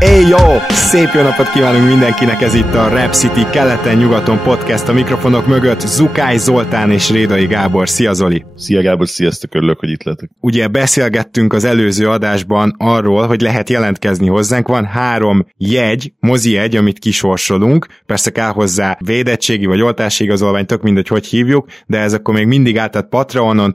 Éj jó! Szép jó napot kívánunk mindenkinek, ez itt a Rap City keleten-nyugaton podcast a mikrofonok mögött Zukály Zoltán és Rédai Gábor. Szia Zoli! Szia Gábor, sziasztok, örülök, hogy itt lehetek. Ugye beszélgettünk az előző adásban arról, hogy lehet jelentkezni hozzánk. Van három jegy, mozi jegy, amit kisorsolunk. Persze kell hozzá védettségi vagy oltási igazolvány, tök mindegy, hogy hívjuk, de ez akkor még mindig át, tehát Patreonon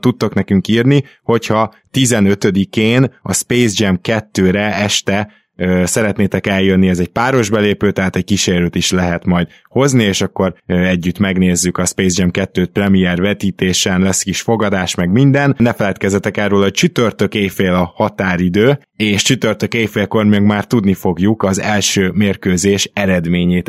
tudtok nekünk írni, hogyha 15-én a Space Jam 2-re este szeretnétek eljönni, ez egy páros belépő, tehát egy kísérőt is lehet majd hozni, és akkor együtt megnézzük a Space Jam 2 premier vetítésen, lesz kis fogadás, meg minden. Ne feledkezzetek erről, hogy csütörtök éjfél a határidő, és csütörtök éjfélkor még már tudni fogjuk az első mérkőzés eredményét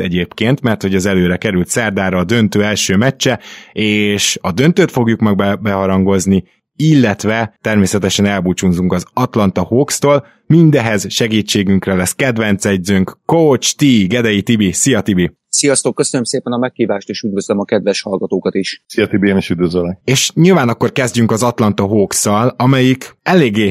egyébként, mert hogy az előre került szerdára a döntő első meccse, és a döntőt fogjuk meg beharangozni, illetve természetesen elbúcsúzunk az Atlanta Hawks-tól, mindehez segítségünkre lesz kedvenc egyzőnk, Coach T, Gedei Tibi. Szia Tibi! Sziasztok, köszönöm szépen a meghívást, és üdvözlöm a kedves hallgatókat is. Szia Tibi, én is üdvözöllek. És nyilván akkor kezdjünk az Atlanta hawks amelyik eléggé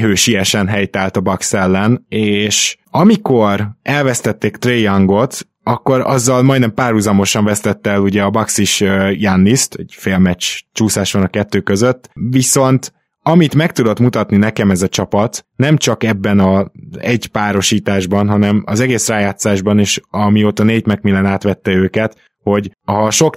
hősiesen helytált a Bucks ellen, és amikor elvesztették Trey Youngot, akkor azzal majdnem párhuzamosan vesztette el ugye a Bucks is Janniszt, egy fél meccs csúszás van a kettő között, viszont amit meg tudott mutatni nekem ez a csapat, nem csak ebben a egy párosításban, hanem az egész rájátszásban is, amióta Nate McMillan átvette őket, hogy ha sok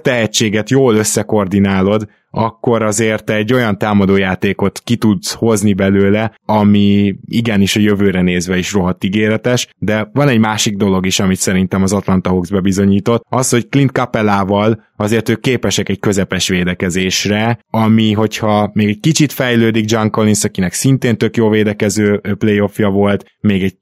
tehetséget jól összekoordinálod, akkor azért egy olyan támadójátékot ki tudsz hozni belőle, ami igenis a jövőre nézve is rohadt ígéretes, de van egy másik dolog is, amit szerintem az Atlanta Hawks bebizonyított, az, hogy Clint Capellával azért ők képesek egy közepes védekezésre, ami, hogyha még egy kicsit fejlődik John Collins, akinek szintén tök jó védekező playoffja volt, még egy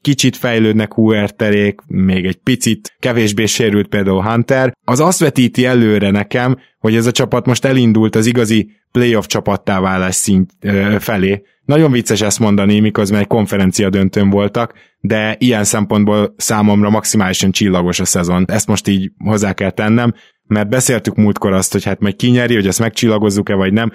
kicsit fejlődnek Huerterék, még egy picit kevésbé sérült például Hunter, az azt vetíti előre nekem, hogy ez a csapat most elindult az igazi playoff csapattá válás szint felé. Nagyon vicces ezt mondani, miközben egy konferencia döntőn voltak, de ilyen szempontból számomra maximálisan csillagos a szezon. Ezt most így hozzá kell tennem, mert beszéltük múltkor azt, hogy hát majd kinyeri, hogy ezt megcsillagozzuk-e vagy nem.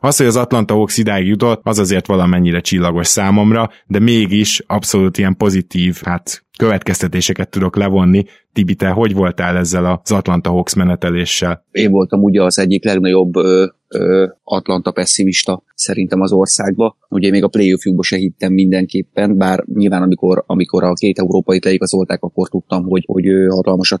Az, hogy az Atlanta Hawks idáig jutott, az azért valamennyire csillagos számomra, de mégis abszolút ilyen pozitív, hát következtetéseket tudok levonni. Tibi, te hogy voltál ezzel az Atlanta Hawks meneteléssel? Én voltam ugye az egyik legnagyobb ö, ö, Atlanta pessimista szerintem az országba. Ugye még a playoffjukba se hittem mindenképpen, bár nyilván amikor, amikor a két európai leigazolták, akkor tudtam, hogy, hogy hatalmasat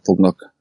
fognak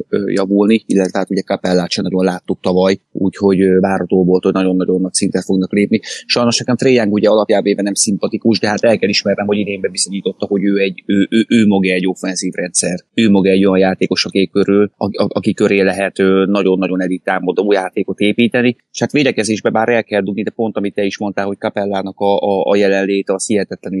javulni, illetve hát ugye Capellát sem nagyon láttuk tavaly, úgyhogy várható volt, hogy nagyon-nagyon nagy szinten fognak lépni. Sajnos nekem Treyang ugye alapjában nem szimpatikus, de hát el kell ismernem, hogy idén bebizonyította, hogy ő, egy, ő, ő, ő maga egy offenzív rendszer, ő maga egy olyan játékos, aki körül, aki köré lehet nagyon-nagyon elit támadó játékot építeni, és hát védekezésbe bár el kell dugni, de pont amit te is mondtál, hogy Capellának a, a, a jelenléte az hihetetlenül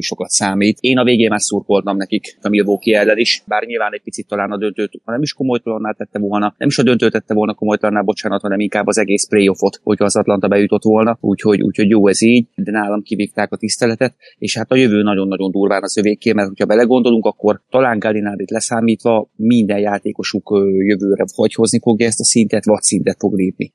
sokat számít. Én a végén már szurkoltam nekik a Milwaukee ellen is, bár nyilván egy picit talán a döntőt nem is komolytalannál tette volna, nem is a döntőt tette volna komolytalannál, bocsánat, hanem inkább az egész playoffot, hogyha az Atlanta bejutott volna, úgyhogy, úgyhogy jó ez így, de nálam kivívták a tiszteletet, és hát a jövő nagyon-nagyon durván az övéké, mert hogyha belegondolunk, akkor talán Galinádit leszámítva minden játékosuk jövőre vagy hozni fogja ezt a szintet, vagy szintet fog lépni.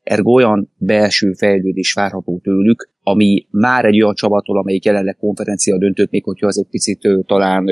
Ergo olyan belső fejlődés várható tőlük, ami már egy olyan csapattól, amelyik jelenleg konferencia döntött, még hogyha az egy picit talán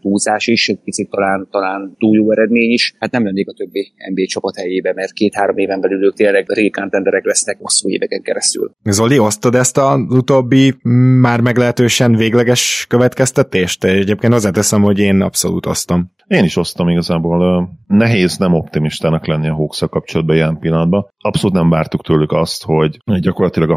túlzás is, egy picit talán, talán túl jó eredmény is, hát nem lennék a többi NBA csapat helyébe, mert két-három éven belül ők tényleg rékántenderek lesznek hosszú éveken keresztül. Zoli, osztod ezt az utóbbi már meglehetősen végleges következtetést? Egyébként hozzáteszem, hogy én abszolút osztom. Én is osztom igazából. Nehéz nem optimistának lenni a hawks kapcsolatban ilyen pillanatban. Abszolút nem vártuk tőlük azt, hogy gyakorlatilag a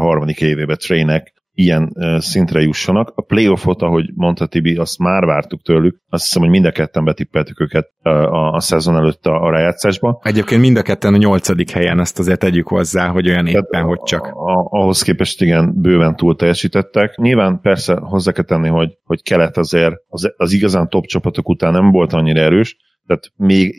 harmadik évébe Trének ilyen szintre jussanak. A playoffot, ahogy mondta Tibi, azt már vártuk tőlük. Azt hiszem, hogy mind a ketten betippeltük őket a, a szezon előtt a, a rájátszásba. Egyébként mind a ketten a nyolcadik helyen, ezt azért tegyük hozzá, hogy olyan éppen, Tehát hogy csak. A, a, ahhoz képest igen, bőven túl teljesítettek. Nyilván persze hozzá kell tenni, hogy, hogy kelet azért az, az igazán top csapatok után nem volt annyira erős, tehát még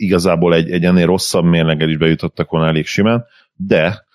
igazából egy, egy ennél rosszabb mérleggel is bejutottak volna elég simán, de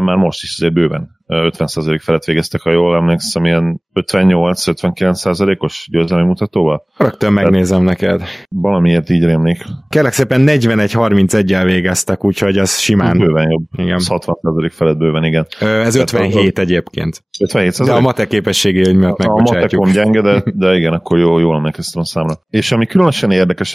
már most is azért bőven 50% felett végeztek, ha jól emlékszem, ilyen 58-59%-os győzelmi mutatóval. Rögtön megnézem Tehát neked. Valamiért így rémlik. Kérlek szépen 41-31-el végeztek, úgyhogy az simán. Bőven jobb. Igen. 60% felett bőven, igen. Ez 57 Tehát, egyébként. 57 De a mate képességé, hogy miatt A matekom gyenge, de, de igen, akkor jól, jól emlékeztem a számra. És ami különösen érdekes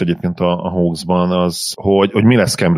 egyébként a, a Hawksban az, hogy, hogy mi lesz Cam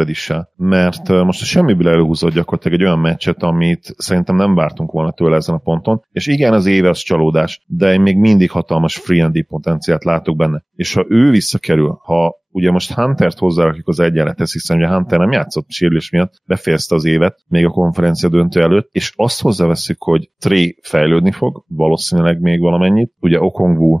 Mert most a semmiből előhúzott gyakorlatilag egy olyan meccset, amit szerintem nem vártunk volna tőle ezen a ponton. És igen, az éves csalódás, de én még mindig hatalmas free and potenciált látok benne. És ha ő visszakerül, ha ugye most Huntert hozzárakjuk az egyenlethez, hiszen ugye Hunter nem játszott sérülés miatt, befejezte az évet, még a konferencia döntő előtt, és azt hozzáveszünk, hogy Trey fejlődni fog, valószínűleg még valamennyit. Ugye Okongwu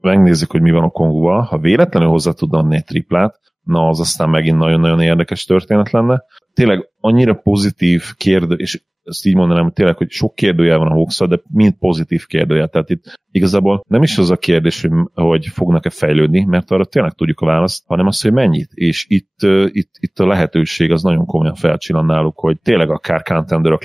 megnézzük, hogy mi van Okongwuval, ha véletlenül hozzá tudna adni egy triplát, na az aztán megint nagyon-nagyon érdekes történet lenne. Tényleg annyira pozitív kérdő, és ezt így mondanám, hogy tényleg, hogy sok kérdőjel van a hawks de mind pozitív kérdőjel. Tehát itt igazából nem is az a kérdés, hogy, hogy fognak-e fejlődni, mert arra tényleg tudjuk a választ, hanem az, hogy mennyit. És itt, itt, itt a lehetőség az nagyon komolyan felcsillan náluk, hogy tényleg akár contenderok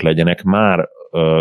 legyenek, már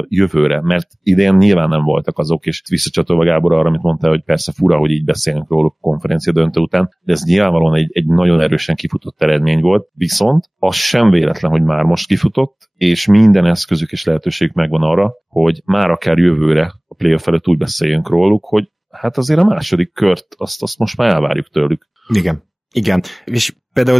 jövőre, mert idén nyilván nem voltak azok, és visszacsatolva Gábor arra, amit mondta, hogy persze fura, hogy így beszélünk róluk konferencia döntő után, de ez nyilvánvalóan egy, egy nagyon erősen kifutott eredmény volt, viszont az sem véletlen, hogy már most kifutott, és minden eszközük és lehetőség megvan arra, hogy már akár jövőre a playoff előtt úgy beszéljünk róluk, hogy hát azért a második kört azt, azt most már elvárjuk tőlük. Igen. Igen, és például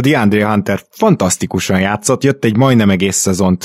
DeAndre Hunter fantasztikusan játszott, jött egy majdnem egész szezont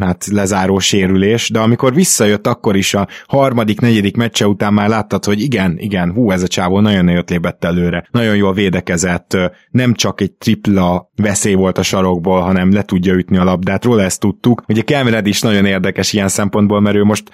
hát lezáró sérülés, de amikor visszajött, akkor is a harmadik, negyedik meccse után már láttad, hogy igen, igen, hú, ez a csávó nagyon nagyot lépett előre, nagyon jól védekezett, nem csak egy tripla veszély volt a sarokból, hanem le tudja ütni a labdát, róla ezt tudtuk. Ugye Cameron is nagyon érdekes ilyen szempontból, mert ő most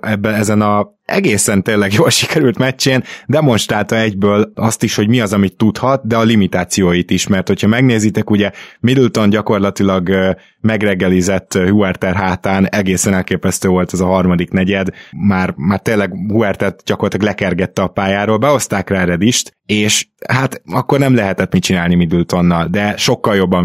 ebben ezen a egészen tényleg jól sikerült meccsén demonstrálta egyből azt is, hogy mi az, amit tudhat, de a limitációit is, mert hogyha megnézitek, ugye Middleton gyakorlatilag megreggelizett Huerter hátán, egészen elképesztő volt ez a harmadik negyed, már, már tényleg Huertet gyakorlatilag lekergette a pályáról, behozták rá Redist, és hát akkor nem lehetett mit csinálni Middletonnal, de sokkal jobban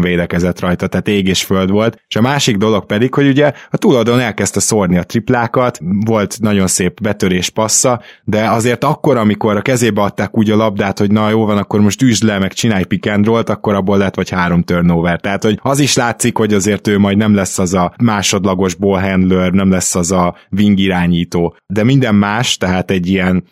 védekezett rajta, tehát ég és föld volt. És a másik dolog pedig, hogy ugye a túladon elkezdte szórni a triplákat, volt nagyon szép betörés passza, de azért akkor, amikor a kezébe adták úgy a labdát, hogy na jó van, akkor most üsd le, meg csinálj pick and roll-t, akkor abból lett vagy három turnover. Tehát, hogy az is látszik, hogy azért ő majd nem lesz az a másodlagos ballhandler, nem lesz az a wing irányító, de minden más, tehát egy ilyen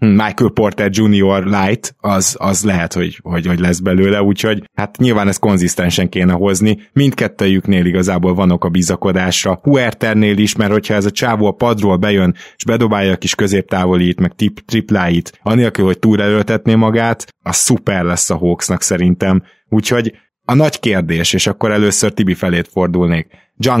Michael Porter Jr. Light, az, az lehet, hogy, hogy, hogy lesz belőle, úgyhogy hát nyilván ezt konzisztensen kéne hozni. Mindkettőjüknél igazából vanok a bizakodásra. Huerternél is, mert hogyha ez a csávó a padról bejön, és bedobálja a kis középtávolít, meg tip, tripláit, anélkül, hogy túlelőtetné magát, az szuper lesz a Hawksnak szerintem. Úgyhogy a nagy kérdés, és akkor először Tibi felét fordulnék. John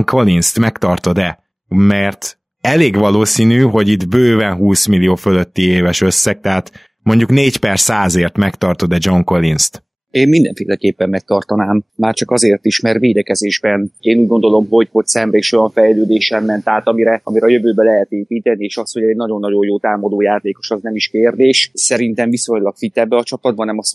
Collins-t megtartod-e? Mert elég valószínű, hogy itt bőven 20 millió fölötti éves összeg, tehát mondjuk 4 per 100ért megtartod-e John Collins-t? Én mindenféleképpen megtartanám, már csak azért is, mert védekezésben én úgy gondolom, hogy, hogy szembe is olyan fejlődésen ment át, amire, amire a jövőbe lehet építeni, és az, hogy egy nagyon-nagyon jó támadó játékos, az nem is kérdés. Szerintem viszonylag fit ebbe a csapatban, nem azt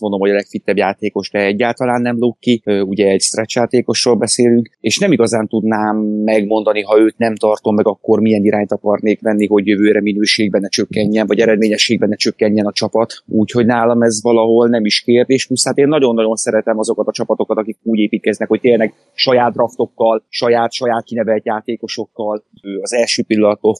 mondom, hogy a legfittebb játékos, de egyáltalán nem lók ki. Ugye egy stretch játékosról beszélünk, és nem igazán tudnám megmondani, ha őt nem tartom meg, akkor milyen irányt akarnék venni, hogy jövőre minőségben ne csökkenjen, vagy eredményességben ne csökkenjen a csapat. Úgyhogy nálam ez valahol nem is kérdés. Plusz hát én nagyon nagyon-nagyon szeretem azokat a csapatokat, akik úgy építkeznek, hogy tényleg saját draftokkal, saját, saját kinevelt játékosokkal, az első pillanattól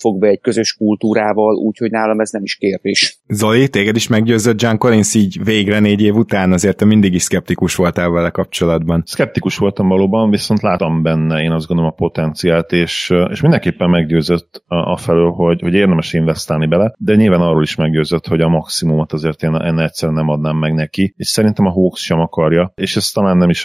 fogva egy közös kultúrával, úgyhogy nálam ez nem is kérdés. Zoli, téged is meggyőzött John Collins így végre négy év után, azért te mindig is szkeptikus voltál vele kapcsolatban. Szkeptikus voltam valóban, viszont látom benne én azt gondolom a potenciált, és, és mindenképpen meggyőzött afelől, hogy, hogy érdemes investálni bele, de nyilván arról is meggyőzött, hogy a maximumot azért én enne egyszerűen nem adnám meg neki, és szerintem a Hawks sem akarja, és ez talán nem is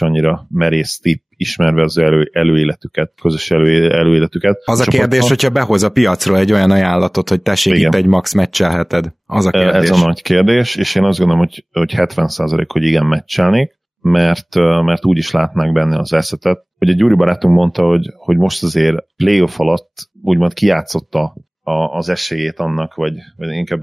annyira merész tipp, ismerve az elő, előéletüket, közös elő, előéletüket. Az a kérdés, hogyha behoz a piacról egy olyan ajánlatot, hogy tessék igen. itt egy max meccselheted. Az a kérdés. Ez a nagy kérdés, és én azt gondolom, hogy, hogy 70% hogy igen meccselnék, mert, mert úgy is látnák benne az eszetet. Ugye Gyuri barátunk mondta, hogy, hogy most azért playoff alatt úgymond kijátszotta a, az esélyét annak, vagy, vagy inkább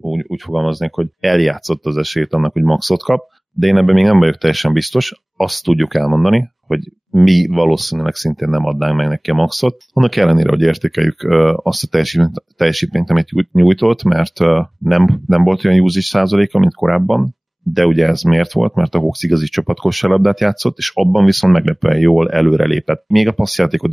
úgy, úgy fogalmaznék, hogy eljátszott az esélyét annak, hogy maxot kap, de én ebben még nem vagyok teljesen biztos. Azt tudjuk elmondani, hogy mi valószínűleg szintén nem adnánk meg neki a maxot. Annak ellenére, hogy értékeljük azt a teljesítményt, teljesítményt amit nyújtott, mert nem, nem volt olyan usage százaléka, mint korábban, de ugye ez miért volt? Mert a Hawks igazi csapatkosárlabdát játszott, és abban viszont meglepően jól előrelépett. Még a passzjátékot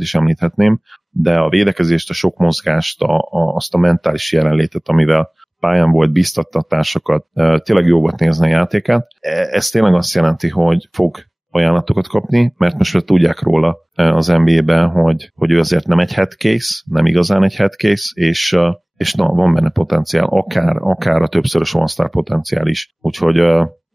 is említhetném, de a védekezést, a sok mozgást, a, a, azt a mentális jelenlétet, amivel pályán volt, biztatta a társakat, tényleg jó volt nézni a játékát. E, ez tényleg azt jelenti, hogy fog ajánlatokat kapni, mert most már tudják róla az NBA-ben, hogy, hogy ő azért nem egy head case, nem igazán egy head case, és és na, van benne potenciál, akár, akár a többszörös one potenciál is. Úgyhogy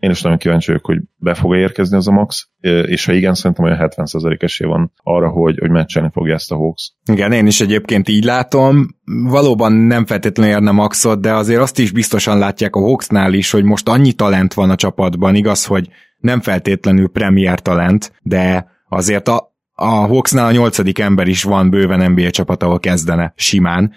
én is nagyon kíváncsi vagyok, hogy be fog érkezni az a max, és ha igen, szerintem olyan 70% esély van arra, hogy, hogy meccselni fogja ezt a Hawks. Igen, én is egyébként így látom. Valóban nem feltétlenül érne maxot, de azért azt is biztosan látják a Hawksnál is, hogy most annyi talent van a csapatban, igaz, hogy nem feltétlenül premier talent, de azért a, a Hawksnál a nyolcadik ember is van bőven NBA csapat, ahol kezdene simán.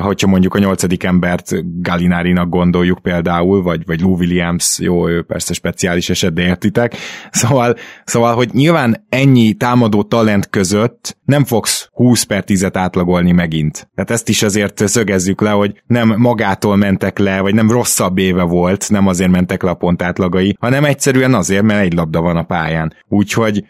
Hogyha mondjuk a nyolcadik embert Galinárinak gondoljuk például, vagy, vagy Lou Williams, jó, ő persze speciális eset, de értitek. Szóval, szóval, hogy nyilván ennyi támadó talent között nem fogsz 20 per 10-et átlagolni megint. Tehát ezt is azért szögezzük le, hogy nem magától mentek le, vagy nem rosszabb éve volt, nem azért mentek le a pont átlagai, hanem egyszerűen azért, mert egy labda van a pályán. Úgyhogy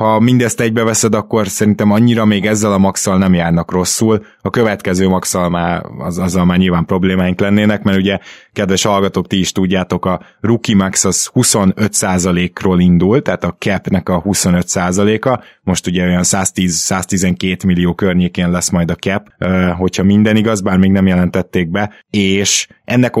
ha mindezt egybeveszed, akkor szerintem annyira még ezzel a maxal nem járnak rosszul. A következő maxal már, az, azzal már nyilván problémáink lennének, mert ugye, kedves hallgatók, ti is tudjátok, a rookie max az 25%-ról indul, tehát a capnek a 25%-a, most ugye olyan 110-112 millió környékén lesz majd a cap, hogyha minden igaz, bár még nem jelentették be, és ennek a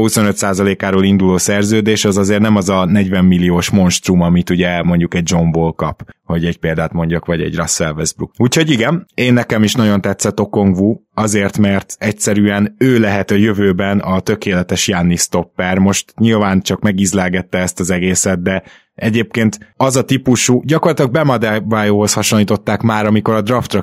25%-áról induló szerződés az azért nem az a 40 milliós monstrum, amit ugye mondjuk egy John Wall kap, hogy egy példát mondjak, vagy egy Russell Westbrook. Úgyhogy igen, én nekem is nagyon tetszett Okongwu, azért, mert egyszerűen ő lehet a jövőben a tökéletes Janni stopper. Most nyilván csak megizlágette ezt az egészet, de Egyébként az a típusú, gyakorlatilag Bemadebayohoz hasonlították már, amikor a draftra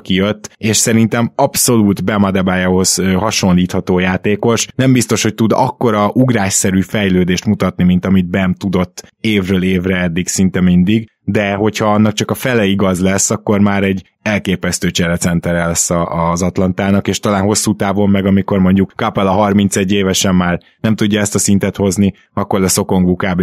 kijött, és szerintem abszolút Bemadebayohoz hasonlítható játékos. Nem biztos, hogy tud akkora ugrásszerű fejlődést mutatni, mint amit Bem tudott évről évre eddig szinte mindig, de hogyha annak csak a fele igaz lesz, akkor már egy elképesztő cserecenter lesz az Atlantának, és talán hosszú távon meg, amikor mondjuk Kapela 31 évesen már nem tudja ezt a szintet hozni, akkor lesz Okongwu kb.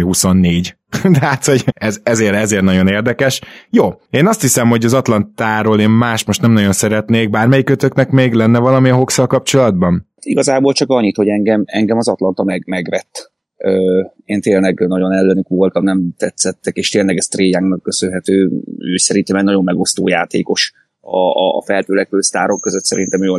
24. De hát, hogy ez, ezért, ezért nagyon érdekes. Jó, én azt hiszem, hogy az Atlantáról én más most nem nagyon szeretnék, bármelyikötöknek még lenne valami a hawks kapcsolatban? Igazából csak annyit, hogy engem, engem az Atlanta meg, megvett. Ö, én tényleg nagyon ellenük voltam, nem tetszettek, és tényleg ez Tré köszönhető. Ő szerintem egy nagyon megosztó játékos a, a, feltörekvő sztárok között szerintem ő a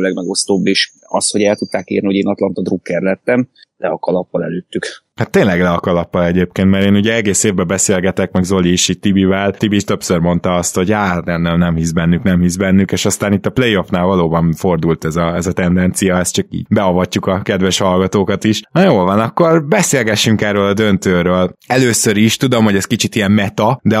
legmegosztóbb, és az, hogy el tudták érni, hogy én Atlanta Drucker lettem, le a kalappal előttük. Hát tényleg le a kalappal egyébként, mert én ugye egész évben beszélgetek, meg Zoli is itt Tibivel. Tibi is többször mondta azt, hogy á, nem, nem, nem hisz bennük, nem hisz bennük, és aztán itt a playoffnál valóban fordult ez a, ez a tendencia, ezt csak így beavatjuk a kedves hallgatókat is. Na jól van, akkor beszélgessünk erről a döntőről. Először is tudom, hogy ez kicsit ilyen meta, de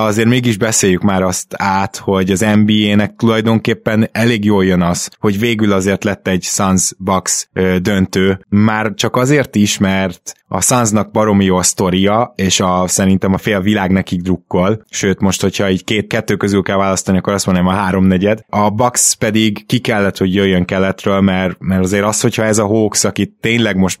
azért mégis beszéljük már azt át, hogy az NBA-nek tulajdonképpen elég jól jön az, hogy végül azért lett egy Suns Bucks döntő. Már csak azért is, mert a Sunsnak baromi jó a sztoria, és a, szerintem a fél világ nekik drukkol, sőt most, hogyha így két, kettő közül kell választani, akkor azt mondom a háromnegyed. A Bucks pedig ki kellett, hogy jöjjön keletről, mert, mert azért az, hogyha ez a Hawks, akit tényleg most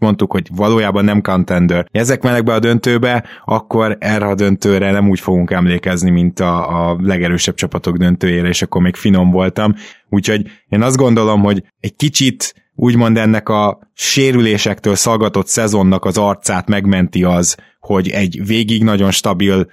mondtuk, hogy valójában nem contender, ezek mennek be a döntőbe, akkor erre a döntőre nem úgy fogunk emlékezni, mint a, a legerősebb csapatok döntőjére, és akkor még finom voltam. Úgyhogy én azt gondolom, hogy egy kicsit úgymond ennek a sérülésektől szaggatott szezonnak az arcát megmenti az, hogy egy végig nagyon stabil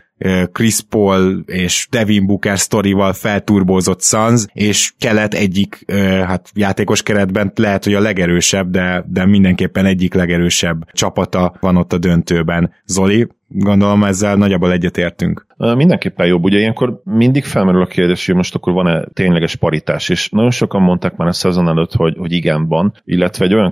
Chris Paul és Devin Booker sztorival felturbózott Suns, és kelet egyik hát játékos keretben lehet, hogy a legerősebb, de, de mindenképpen egyik legerősebb csapata van ott a döntőben. Zoli, gondolom ezzel nagyjából egyetértünk. Mindenképpen jobb. Ugye ilyenkor mindig felmerül a kérdés, hogy most akkor van-e tényleges paritás, és nagyon sokan mondták már a szezon előtt, hogy, hogy igen van, illetve egy olyan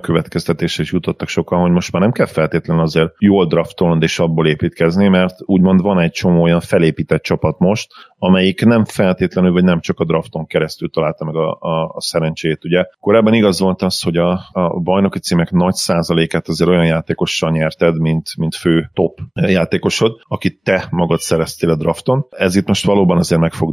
következtetésre is jutottak sokan, hogy most már nem kell feltétlenül azért jól draftolnod és abból építkezni, mert úgymond van egy csomó olyan felépített csapat most, amelyik nem feltétlenül, vagy nem csak a drafton keresztül találta meg a, a, a szerencsét. Ugye korábban igaz volt az, hogy a, a bajnoki címek nagy százalékát azért olyan játékossal nyerted, mint, mint fő top játékosod, akit te magad szereztél a drafton. Ez itt most valóban azért meg fog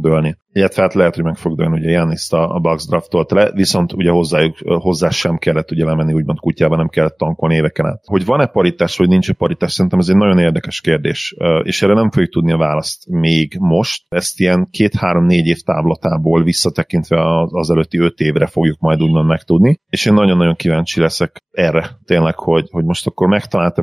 dőlni. Illetve hát lehet, hogy meg fog dőlni, ugye Janniszt a, a Bucks draftolt le, viszont ugye hozzájuk, hozzá sem kellett ugye lemenni, úgymond kutyában nem kellett tankolni éveken át. Hogy van-e paritás, vagy nincs-e paritás, szerintem ez egy nagyon érdekes kérdés, és erre nem fogjuk tudni a választ még most. Ezt ilyen két-három-négy év táblatából visszatekintve az előtti öt évre fogjuk majd úgymond megtudni, és én nagyon-nagyon kíváncsi leszek erre tényleg, hogy, hogy most akkor megtalálta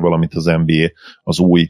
valamit az NBA az új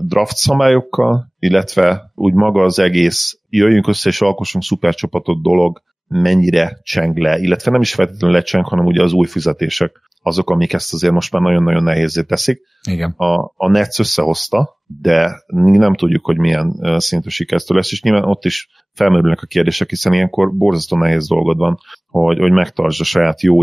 draft szabályokkal, illetve úgy maga az egész jöjjünk össze és alkossunk szupercsapatot dolog mennyire cseng le, illetve nem is feltétlenül lecseng, hanem ugye az új fizetések azok, amik ezt azért most már nagyon-nagyon nehézé teszik. Igen. A, a Nets összehozta, de nem tudjuk, hogy milyen szintű sikertől lesz, és nyilván ott is felmerülnek a kérdések, hiszen ilyenkor borzasztó nehéz dolgod van, hogy, hogy megtartsd a saját jó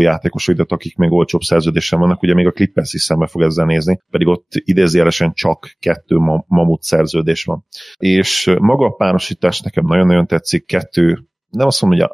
játékosaidat, akik még olcsóbb szerződésen vannak, ugye még a Clippers is szembe fog ezzel nézni, pedig ott idézőjelesen csak kettő ma- mamut szerződés van. És maga a párosítás nekem nagyon-nagyon tetszik, kettő, nem azt mondom, hogy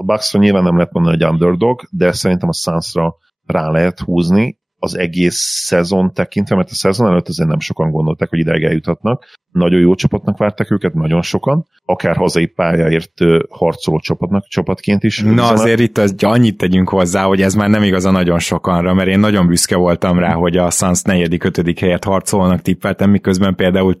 a, Bucksra nyilván nem lehet mondani, hogy underdog, de szerintem a Sunsra rá lehet húzni, az egész szezon tekintve, mert a szezon előtt azért nem sokan gondolták, hogy ideig eljuthatnak. Nagyon jó csapatnak várták őket, nagyon sokan, akár hazai pályáért harcoló csapatnak, csapatként is. Na üzenet. azért itt az, annyit tegyünk hozzá, hogy ez már nem igaz a nagyon sokanra, mert én nagyon büszke voltam rá, hogy a Suns 4 5 helyet harcolnak tippeltem, miközben például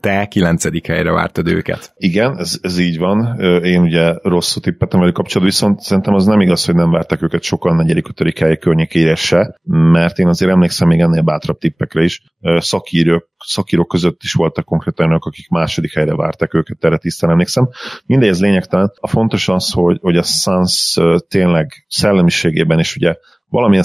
te 9 helyre vártad őket. Igen, ez, ez így van. Én ugye rosszul tippeltem velük kapcsolatban, viszont szerintem az nem igaz, hogy nem vártak őket sokan 4 5 hely környékére se, mert én azért emlékszem még ennél bátrabb tippekre is. Szakírók, szakírók között is voltak konkrétan olyanok, akik második helyre várták őket, erre tisztán emlékszem. Mindegy, ez lényegtelen. A fontos az, hogy, hogy a Suns tényleg szellemiségében is ugye valamilyen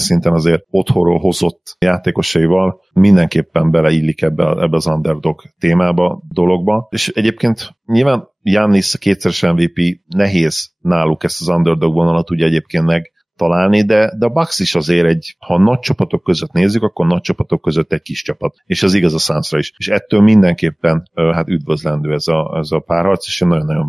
szinten azért otthonról hozott játékosaival mindenképpen beleillik ebbe, ebbe az underdog témába, dologba. És egyébként nyilván Jannis a kétszeres MVP nehéz náluk ezt az underdog vonalat ugye egyébként meg találni, de, de a Bucks is azért egy, ha nagy csapatok között nézzük, akkor nagy csapatok között egy kis csapat. És ez igaz a Sunsra is. És ettől mindenképpen hát üdvözlendő ez a, ez a párharc, és én nagyon-nagyon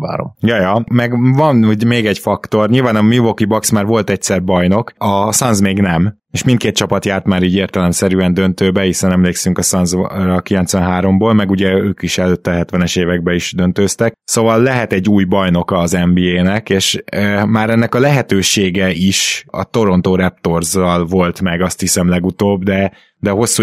várom. Ja, ja, meg van hogy még egy faktor, nyilván a Milwaukee Bucks már volt egyszer bajnok, a Suns még nem, és mindkét csapat járt már így értelemszerűen döntőbe, hiszen emlékszünk a suns 93-ból, meg ugye ők is előtte 70-es években is döntőztek. Szóval lehet egy új bajnoka az NBA-nek, és e, már ennek a lehetősége is a Toronto raptors volt meg, azt hiszem legutóbb, de, de hosszú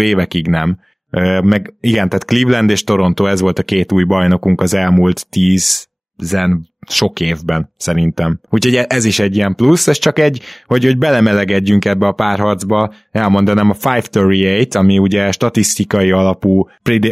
évekig nem. E, meg igen, tehát Cleveland és Toronto, ez volt a két új bajnokunk az elmúlt 10 zen sok évben, szerintem. Úgyhogy e- ez is egy ilyen plusz, ez csak egy, hogy, hogy belemelegedjünk ebbe a párharcba, elmondanám a 538, ami ugye statisztikai alapú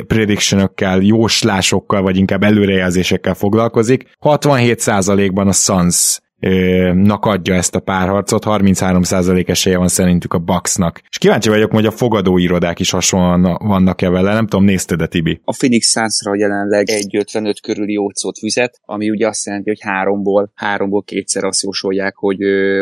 predictionökkel, jóslásokkal, vagy inkább előrejelzésekkel foglalkozik. 67%-ban a Suns nak adja ezt a párharcot, 33% esélye van szerintük a Bucksnak. És kíváncsi vagyok, hogy a fogadóirodák is hasonlóan vannak-e vele, nem tudom, nézted-e Tibi? A Phoenix Sunsra jelenleg 1.55 körüli jócot fizet, ami ugye azt jelenti, hogy háromból, háromból kétszer azt jósolják, hogy,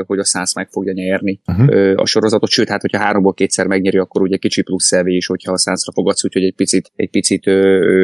hogy a Suns meg fogja nyerni uh-huh. a sorozatot, sőt, hát hogyha háromból kétszer megnyeri, akkor ugye kicsi plusz szevé is, hogyha a Sunsra fogadsz, úgyhogy egy picit, egy picit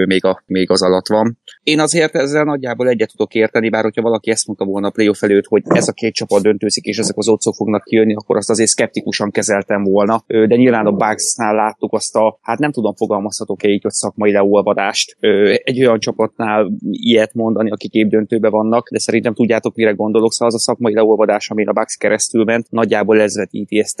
még, a, még az alatt van. Én azért ezzel nagyjából egyet tudok érteni, bár hogyha valaki ezt mondta volna a playoff előtt, hogy ez a két csapat döntőzik, és ezek az otcok fognak kijönni, akkor azt azért szkeptikusan kezeltem volna. De nyilván a Bugsnál láttuk azt a, hát nem tudom, fogalmazhatok-e így, hogy szakmai leolvadást. Egy olyan csapatnál ilyet mondani, akik épp döntőbe vannak, de szerintem tudjátok, mire gondolok, szóval az a szakmai leolvadás, amin a Bugs keresztül ment, nagyjából ez vetíti ezt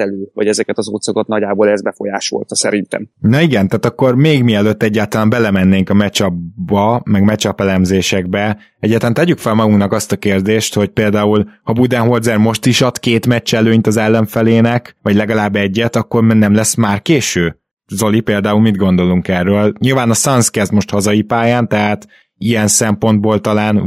elő, vagy ezeket az otcokat nagyjából ez befolyásolta szerintem. Na igen, tehát akkor még mielőtt egyáltalán belemennénk a meccsapba, meg meccsap elemzésekbe, egyáltalán tegyük fel magunknak azt a kérdést, hogy például ha Budenholzer most is ad két meccs előnyt az ellenfelének, vagy legalább egyet, akkor nem lesz már késő? Zoli, például mit gondolunk erről? Nyilván a Suns kezd most hazai pályán, tehát ilyen szempontból talán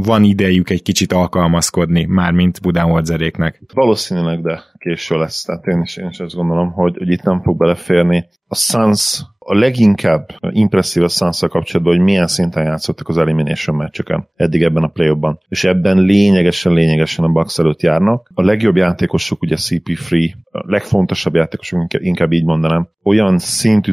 van idejük egy kicsit alkalmazkodni, már mint Budenholzeréknek. Valószínűleg, de késő lesz. Tehát én is, én is azt gondolom, hogy, hogy itt nem fog beleférni. A Suns a leginkább impresszív a suns kapcsolatban, hogy milyen szinten játszottak az elimination meccseken eddig ebben a play ban és ebben lényegesen, lényegesen a Bucks előtt járnak. A legjobb játékosok ugye CP3, a legfontosabb játékosok, inkább így mondanám, olyan szintű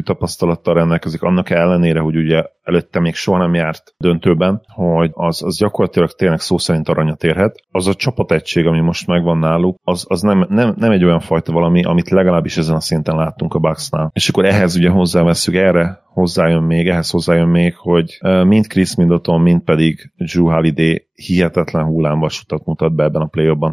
tapasztalattal rendelkezik, annak ellenére, hogy ugye előtte még soha nem járt döntőben, hogy az, az gyakorlatilag tényleg szó szerint aranyat érhet. Az a csapategység, ami most megvan náluk, az, az nem, nem, nem egy olyan fajta valami, amit legalábbis ezen a szinten láttunk a Bucksnál. És akkor ehhez ugye hozzáveszünk erre, hozzájön még, ehhez hozzájön még, hogy mind Chris Middleton, mind pedig Drew Holiday hihetetlen hullámvasutat mutat be ebben a play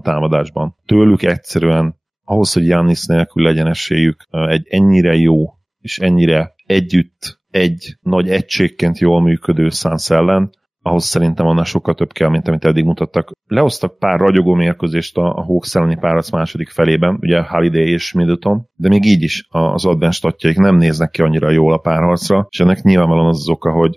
támadásban. Tőlük egyszerűen ahhoz, hogy Jannis nélkül legyen esélyük egy ennyire jó és ennyire együtt egy nagy egységként jól működő Suns ellen, ahhoz szerintem annál sokkal több kell, mint amit eddig mutattak. Lehoztak pár ragyogó mérkőzést a, a Hawks elleni párac második felében, ugye Holiday és Middleton, de még így is az advanced statjaik nem néznek ki annyira jól a párharcra, és ennek nyilvánvalóan az az oka, hogy,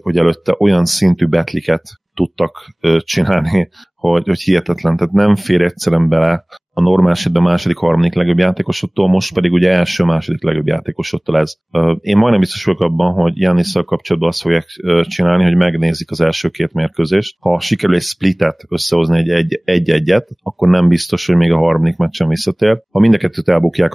hogy előtte olyan szintű betliket tudtak csinálni, hogy, hogy hihetetlen, tehát nem fér egyszerűen bele a normál esetben második, harmadik legjobb játékosottól, most pedig ugye első, második legjobb játékosottól ez. Én majdnem biztos vagyok abban, hogy Jannisszal kapcsolatban azt fogják csinálni, hogy megnézik az első két mérkőzést. Ha sikerül egy splitet összehozni egy egy-egyet, akkor nem biztos, hogy még a harmadik meccsen visszatér. Ha mind a kettőt elbukják,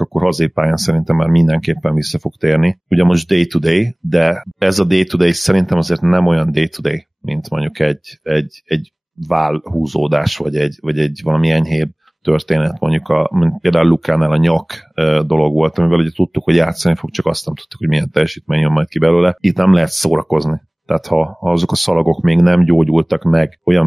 akkor hazépályán szerintem már mindenképpen vissza fog térni. Ugye most day-to-day, de ez a day-to-day szerintem azért nem olyan day-to-day, mint mondjuk egy, egy, egy válhúzódás, vagy egy, vagy egy valami enyhébb történet, mondjuk a, mint például Lukánál a nyak dolog volt, amivel ugye tudtuk, hogy játszani fog, csak azt nem tudtuk, hogy milyen teljesítmény jön majd ki belőle. Itt nem lehet szórakozni. Tehát ha, ha azok a szalagok még nem gyógyultak meg olyan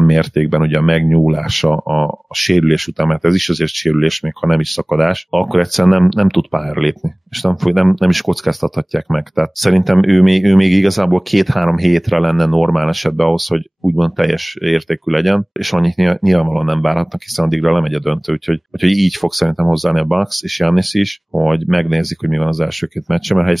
mértékben, hogy a megnyúlása a, a sérülés után, mert ez is azért sérülés, még ha nem is szakadás, akkor egyszerűen nem, nem tud pályára lépni, és nem, nem, nem is kockáztathatják meg. Tehát szerintem ő még, ő még igazából két-három hétre lenne normál esetben ahhoz, hogy úgymond teljes értékű legyen, és annyit nyilvánvalóan nem várhatnak, hiszen addigra lemegy a döntő, úgyhogy, úgyhogy így fog szerintem hozzáni a Bucks és Jannis is, hogy megnézik, hogy mi van az első két meccsen, mert ha egy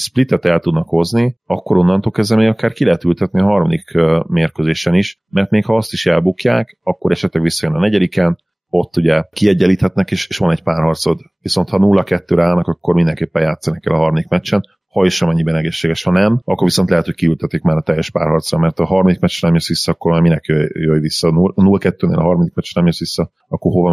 splitet el tudnak hozni, akkor onnantól kezdve még akár ki lehet a harmadik mérkőzésen is, mert még ha azt is elbukják, akkor esetleg visszajön a negyediken, ott ugye kiegyenlíthetnek, és, és van egy pár harcod. Viszont ha 0-2-re állnak, akkor mindenképpen játszanak kell a harmadik meccsen ha is amennyiben egészséges, ha nem, akkor viszont lehet, hogy kiültetik már a teljes párharcra, mert a harmadik meccs nem jössz vissza, akkor már minek jöjj, vissza. 0-2-nél a harmadik meccs nem jössz vissza, akkor hova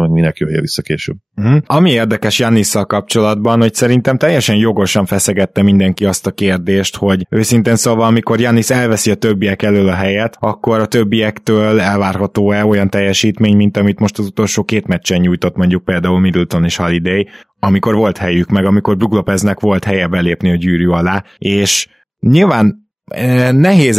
meg minek jöjj vissza később. Uh-huh. Ami érdekes Jannisszal kapcsolatban, hogy szerintem teljesen jogosan feszegette mindenki azt a kérdést, hogy őszintén szóval, amikor Jannis elveszi a többiek elől a helyet, akkor a többiektől elvárható-e olyan teljesítmény, mint amit most az utolsó két meccsen nyújtott mondjuk például Middleton és Holiday, amikor volt helyük, meg amikor Brook Lopeznek volt helye belépni a gyűrű alá, és nyilván e, nehéz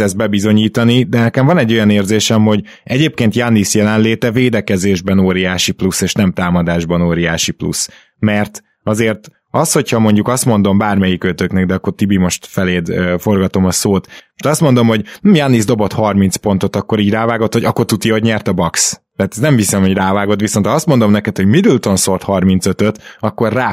ezt bebizonyítani, de nekem van egy olyan érzésem, hogy egyébként Janis jelenléte védekezésben óriási plusz, és nem támadásban óriási plusz. Mert azért az, hogyha mondjuk azt mondom bármelyik ötöknek, de akkor Tibi most feléd ö, forgatom a szót, most azt mondom, hogy Janis dobott 30 pontot, akkor így rávágott, hogy akkor tudja, hogy nyert a Bax. Tehát nem viszem, hogy rávágod, viszont ha azt mondom neked, hogy Middleton szólt 35-öt, akkor rá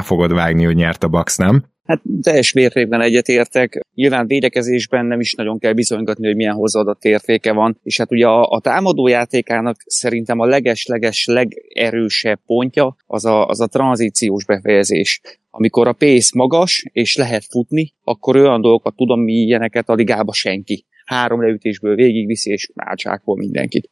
fogod vágni, hogy nyert a Bucks, nem? Hát teljes mértékben egyetértek. Nyilván védekezésben nem is nagyon kell bizonygatni, hogy milyen hozzáadott értéke van. És hát ugye a, a támadó játékának szerintem a leges-leges legerősebb pontja az a, az a tranzíciós befejezés. Amikor a pace magas, és lehet futni, akkor olyan dolgokat tud, ami ilyeneket a ligába senki három leütésből végigviszi, és rácsákol mindenkit.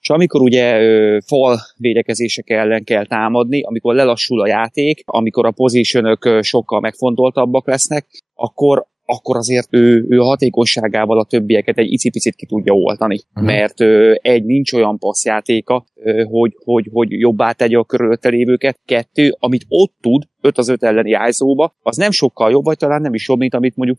És amikor ugye ö, fal védekezések ellen kell támadni, amikor lelassul a játék, amikor a pozícionok sokkal megfontoltabbak lesznek, akkor akkor azért ő, ő hatékonyságával a többieket egy icipicit ki tudja oltani. Uh-huh. Mert ö, egy, nincs olyan passzjátéka, ö, hogy, hogy, hogy jobbá tegye a körülötte lévőket. Kettő, amit ott tud, 5 az 5 elleni ájzóba, az nem sokkal jobb, vagy talán nem is jobb, mint amit mondjuk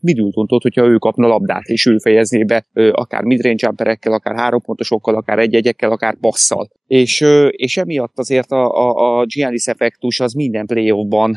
Middleton tud, hogyha ő kapna labdát, és ő fejezné be akár midrange jumperekkel, akár három pontosokkal, akár egy-egyekkel, akár passzal. És, és emiatt azért a, a, a Giannis effektus az minden play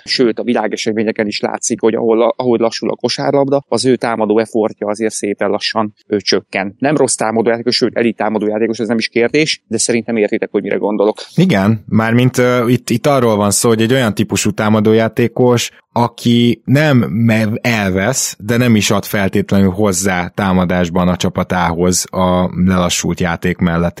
sőt a világeseményeken is látszik, hogy ahol, ahol lassul a kosárlabda, az ő támadó effortja azért szépen lassan ő, csökken. Nem rossz támadó játékos, sőt elit támadó játékos, ez nem is kérdés, de szerintem értitek, hogy mire gondolok. Igen, mármint uh, itt, itt arról van szó, hogy egy olyan típusú támadó játékos, aki nem elvesz, de nem is ad feltétlenül hozzá támadásban a csapatához a lelassult játék mellett.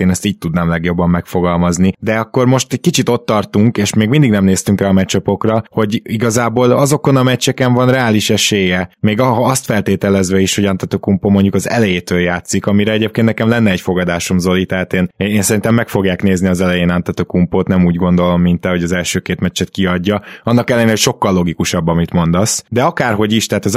Én ezt így tudnám legjobban megfogalmazni. De akkor most egy kicsit ott tartunk, és még mindig nem néztünk rá a meccsapokra, hogy igazából azokon a meccseken van reális esélye, még azt feltételezve is, hogy Antetokumpo mondjuk az elejétől játszik, amire egyébként nekem lenne egy fogadásom Zoli, tehát én, én szerintem meg fogják nézni az elején Antetokumpót, nem úgy gondolom, mint te, hogy az első két meccset kiadja. Annak ellenére sokkal logikusabb, amit mondasz. De akárhogy is, tehát az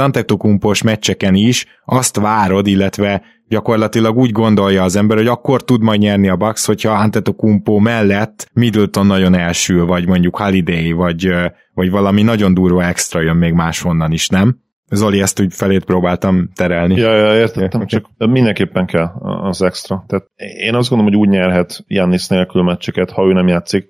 Antetokumpos meccseken is azt várod, illetve gyakorlatilag úgy gondolja az ember, hogy akkor tud majd nyerni a Bucks, hogyha Antetokumpo mellett Middleton nagyon elsül, vagy mondjuk Holiday, vagy, vagy valami nagyon durva extra jön még máshonnan is, nem? Zoli, ezt úgy felét próbáltam terelni. Ja, ja értettem, csak mindenképpen kell az extra. Tehát én azt gondolom, hogy úgy nyerhet Jannis nélkül meccseket, ha ő nem játszik.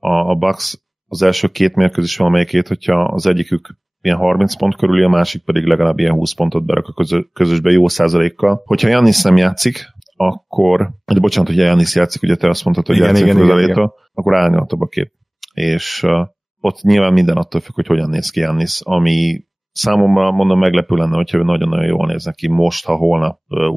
A, a Bucks az első két mérkőzés valamelyikét, hogyha az egyikük ilyen 30 pont körüli, a másik pedig legalább ilyen 20 pontot berak a közösbe jó százalékkal. Hogyha Jannis nem játszik, akkor, de bocsánat, hogy Jannis játszik, ugye te azt mondtad, hogy igen, játszik igen, igen, igen. akkor árnyaltabb a kép. És uh, ott nyilván minden attól függ, hogy hogyan néz ki Jannis, ami számomra mondom meglepő lenne, hogyha ő nagyon-nagyon jól néz ki most, ha holnap uh,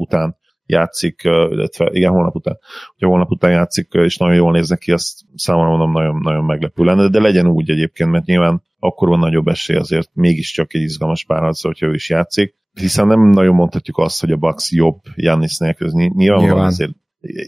után játszik, illetve igen, holnap után, hogyha holnap után játszik, és nagyon jól néznek ki, azt számomra mondom nagyon, nagyon meglepő lenne, de legyen úgy egyébként, mert nyilván akkor van nagyobb esély azért mégiscsak egy izgalmas párharc, hogyha ő is játszik, hiszen nem nagyon mondhatjuk azt, hogy a Bucks jobb Jannis nélkül, nyilván, nyilván. azért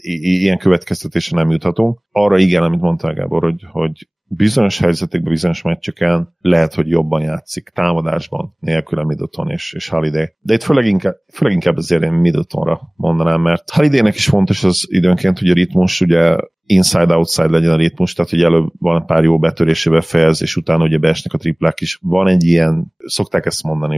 ilyen következtetése nem juthatunk. Arra igen, amit mondtál Gábor, hogy, hogy bizonyos helyzetekben, bizonyos meccseken lehet, hogy jobban játszik támadásban nélkül Middleton és, és Holiday. De itt főleg inkább, főleg inkább azért én Middletonra mondanám, mert Holidaynek is fontos az időnként, hogy a ritmus ugye inside-outside legyen a ritmus, tehát hogy előbb van pár jó betörésébe fejez, és utána ugye beesnek a triplák is. Van egy ilyen, szokták ezt mondani,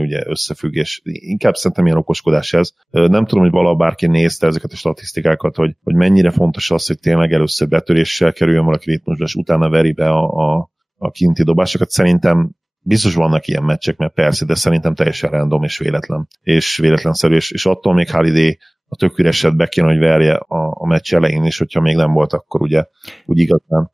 ugye összefüggés. Inkább szerintem ilyen okoskodás ez. Nem tudom, hogy valaha bárki nézte ezeket a statisztikákat, hogy, hogy mennyire fontos az, hogy tényleg először betöréssel kerüljön valaki ritmusba, és utána veri be a, a, a kinti dobásokat. Szerintem biztos vannak ilyen meccsek, mert persze, de szerintem teljesen random és véletlen. És véletlenszerű, és, és attól még Holiday a tök üreset be kéne, hogy verje a, a meccs elején is, hogyha még nem volt akkor ugye úgy igazán.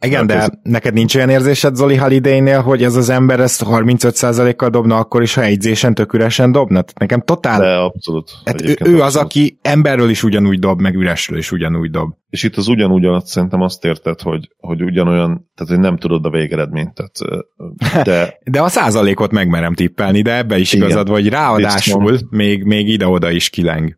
Igen, de ez... neked nincs olyan érzésed Zoli Holiday-nél, hogy ez az ember ezt 35%-kal dobna akkor is, ha egyzésen tök üresen dobna? Nekem totál... De abszolút. Hát ő, ő az, aki emberről is ugyanúgy dob, meg üresről is ugyanúgy dob. És itt az ugyanúgy alatt szerintem azt érted, hogy, hogy ugyanolyan, tehát hogy nem tudod a végeredményt. Tehát, de... de a százalékot megmerem tippelni, de ebbe is Igen. igazad, vagy ráadásul még, még ide-oda is kileng.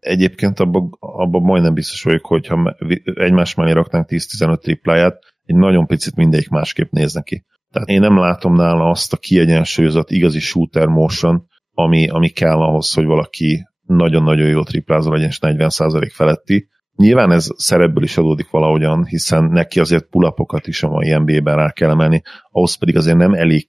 Egyébként abban abba majdnem biztos vagyok, hogy ha egymás mellé raknánk 10-15 tripláját, egy nagyon picit mindegyik másképp néz neki. Tehát én nem látom nála azt a kiegyensúlyozott igazi shooter motion, ami, ami kell ahhoz, hogy valaki nagyon-nagyon jó triplázó legyen, és 40% feletti. Nyilván ez szerepből is adódik valahogyan, hiszen neki azért pulapokat is a mai NBA-ben rá kell emelni, ahhoz pedig azért nem elég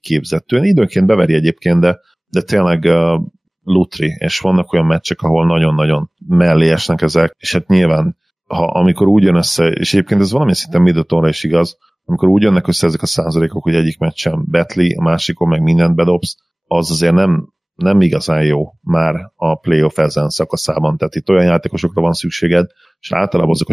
képzettően. Időnként beveri egyébként, de, de tényleg uh, lutri, és vannak olyan meccsek, ahol nagyon-nagyon mellé esnek ezek, és hát nyilván ha, amikor úgy jön össze, és egyébként ez valami szinten Middletonra is igaz, amikor úgy jönnek össze ezek a százalékok, hogy egyik meccsen betli, a másikon meg mindent bedobsz, az azért nem, nem igazán jó már a playoff ezen szakaszában. Tehát itt olyan játékosokra van szükséged, és általában azok a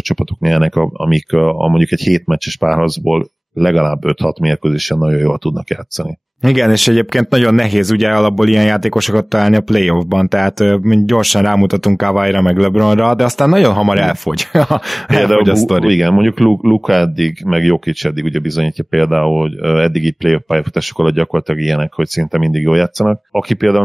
csapatok nyernek, amik a, a mondjuk egy hét meccses párharcból legalább 5-6 mérkőzésen nagyon jól tudnak játszani. Igen, és egyébként nagyon nehéz ugye alapból ilyen játékosokat találni a playoffban, tehát gyorsan rámutatunk Kawai-ra meg LeBronra, de aztán nagyon hamar elfogy, elfogy a sztori. Igen, mondjuk Luka eddig, meg Jokic eddig ugye bizonyítja például, hogy eddig így playoff pályafutások alatt gyakorlatilag ilyenek, hogy szinte mindig jól játszanak. Aki például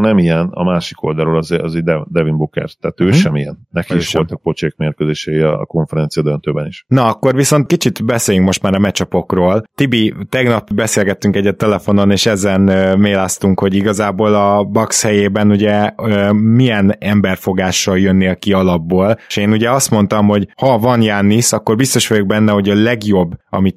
nem ilyen, a másik oldalról az, az Devin Booker, tehát ő hmm. sem ilyen. Neki ő is sem. voltak pocsék mérkőzései a konferencia döntőben is. Na, akkor viszont kicsit beszéljünk most már a meccsapokról. Tibi, tegnap beszélgettünk egyet telefonon, és ez ezen méláztunk, hogy igazából a Bax helyében ugye milyen ember fogással jönnél ki alapból, és én ugye azt mondtam, hogy ha van Jannis, akkor biztos vagyok benne, hogy a legjobb, amit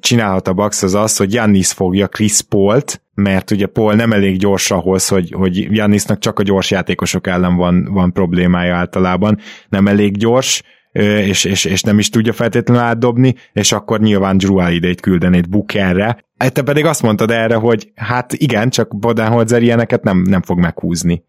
csinálhat a Bax az az, hogy Jannis fogja Chris Paul-t, mert ugye Paul nem elég gyors ahhoz, hogy, hogy Jannisnak csak a gyors játékosok ellen van, van problémája általában, nem elég gyors, és, és, és nem is tudja feltétlenül átdobni, és akkor nyilván Drew Holiday-t küldenéd Bookerre. Te pedig azt mondtad erre, hogy hát igen, csak Bodenholzer ilyeneket nem, nem fog meghúzni.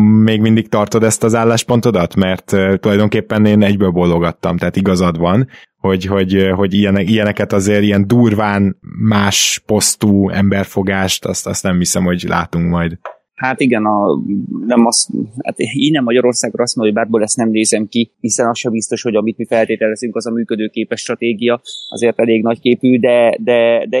Még mindig tartod ezt az álláspontodat? Mert tulajdonképpen én egyből bólogattam, tehát igazad van, hogy, hogy, hogy ilyenek, ilyeneket azért ilyen durván más posztú emberfogást, azt, azt nem hiszem, hogy látunk majd. Hát igen, a, nem az, hát nem Magyarországra azt mondom, hogy bárból ezt nem nézem ki, hiszen az sem biztos, hogy amit mi feltételezünk, az a működőképes stratégia, azért elég nagyképű, de, de, de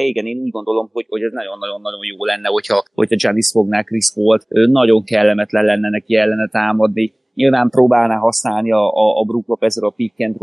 igen, én úgy gondolom, hogy, hogy ez nagyon-nagyon-nagyon jó lenne, hogyha, hogyha Giannis fognál Chris Paul-t, nagyon kellemetlen lenne neki ellene támadni, Nyilván próbálná használni a, a, a Brook Lopez a pick and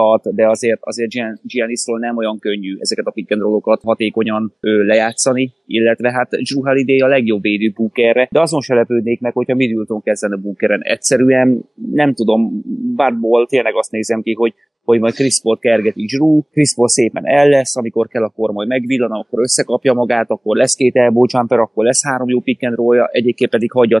de azért, azért Giannisról nem olyan könnyű ezeket a pick and hatékonyan ő, lejátszani, illetve hát Drew Holiday a legjobb védő bunkerre, de azon se lepődnék meg, hogyha Middleton kezdene bunkeren. Egyszerűen nem tudom, bárból tényleg azt nézem ki, hogy hogy majd Chris Paul kergeti Drew, Chris Paul szépen el lesz, amikor kell, akkor majd megvillan, akkor összekapja magát, akkor lesz két elbow akkor lesz három jó pick and roll egyébként pedig hagyja a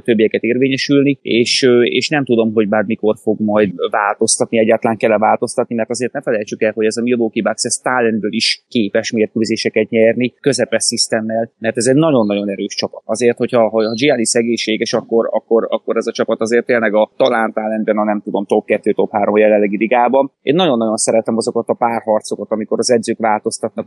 többieket érvényesülni, és, és nem tudom, hogy bármikor fog majd változtatni, egyáltalán kell-e változtatni, mert azért ne felejtsük el, hogy ez a Milwaukee Bucks ez talentből is képes mérkőzéseket nyerni, közepes szisztemmel, mert ez egy nagyon-nagyon erős csapat. Azért, hogyha ha a Giannis egészséges, akkor, akkor, akkor ez a csapat azért tényleg a talán talentben a nem tudom, top 2, top 3 jelenlegi ligában. Én nagyon nagyon-nagyon szeretem azokat a párharcokat, amikor az edzők változtatnak,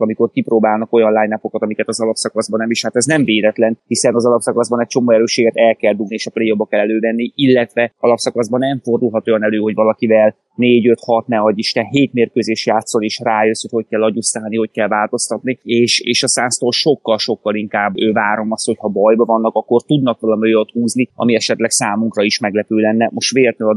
amikor kipróbálnak olyan line amiket az alapszakaszban nem is. Hát ez nem véletlen, hiszen az alapszakaszban egy csomó erősséget el kell dugni, és a play kell elővenni, illetve alapszakaszban nem fordulhat olyan elő, hogy valakivel 4-5-6, ne adj Isten, 7 mérkőzés játszol, és rájössz, hogy hogy kell agyusztálni, hogy kell változtatni, és, és a száztól sokkal-sokkal inkább ő várom azt, hogy ha bajba vannak, akkor tudnak valami olyat húzni, ami esetleg számunkra is meglepő lenne. Most véletlenül a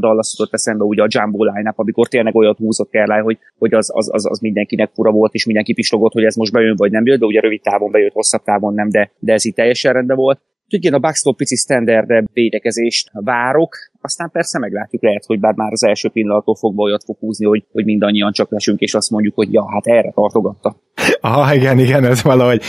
Dallas jutott eszembe ugye a Jumbo line amikor tényleg olyat húzott kell, hogy, hogy az, az, az, az, mindenkinek fura volt, és mindenki pislogott, hogy ez most bejön vagy nem jött, de ugye rövid távon bejött, hosszabb távon nem, de, de ez itt teljesen rendben volt. Igen, a Bucks-tól pici standardebb védekezést várok, aztán persze meglátjuk, lehet, hogy bár már az első pillanattól fogva olyat fog húzni, hogy, hogy mindannyian csak lesünk, és azt mondjuk, hogy ja, hát erre tartogatta. Aha, igen, igen, ez valahogy,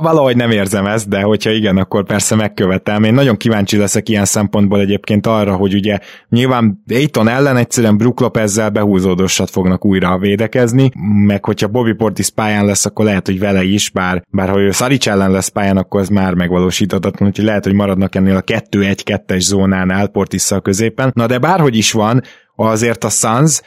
valahogy nem érzem ezt, de hogyha igen, akkor persze megkövetem. Én nagyon kíváncsi leszek ilyen szempontból egyébként arra, hogy ugye nyilván Aiton ellen egyszerűen Brook Lopezzel behúzódósat fognak újra védekezni, meg hogyha Bobby Portis pályán lesz, akkor lehet, hogy vele is, bár, bár ha ő Szarics ellen lesz pályán, akkor ez már megvalósíthatatlan, úgyhogy lehet, hogy maradnak ennél a 2-1-2-es zónánál Portisszal középen. Na de bárhogy is van, azért a Suns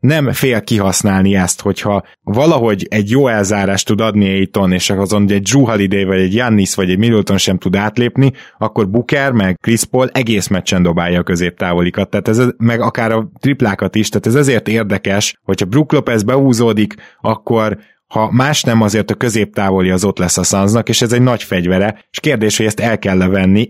nem fél kihasználni ezt, hogyha valahogy egy jó elzárást tud adni Aiton, és azon egy Drew Holiday, vagy egy Jannis, vagy egy Middleton sem tud átlépni, akkor Booker, meg Chris Paul egész meccsen dobálja a középtávolikat, tehát ez, meg akár a triplákat is, tehát ez ezért érdekes, hogyha Brook Lopez beúzódik, akkor ha más nem, azért a középtávoli az ott lesz a Sunsnak, és ez egy nagy fegyvere, és kérdés, hogy ezt el kell venni.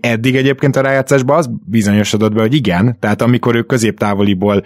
Eddig egyébként a rájátszásban az bizonyosodott be, hogy igen, tehát amikor ők középtávoliból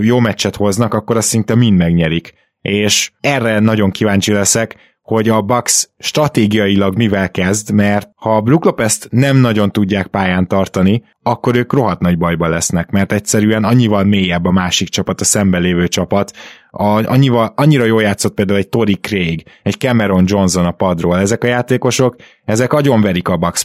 jó meccset hoznak, akkor azt szinte mind megnyerik. És erre nagyon kíváncsi leszek, hogy a Bucks stratégiailag mivel kezd, mert ha a Brook Lopez-t nem nagyon tudják pályán tartani, akkor ők rohadt nagy bajba lesznek, mert egyszerűen annyival mélyebb a másik csapat, a szembe lévő csapat, a, annyival, annyira jól játszott például egy Tori Craig, egy Cameron Johnson a padról. Ezek a játékosok, ezek agyonverik a Bucks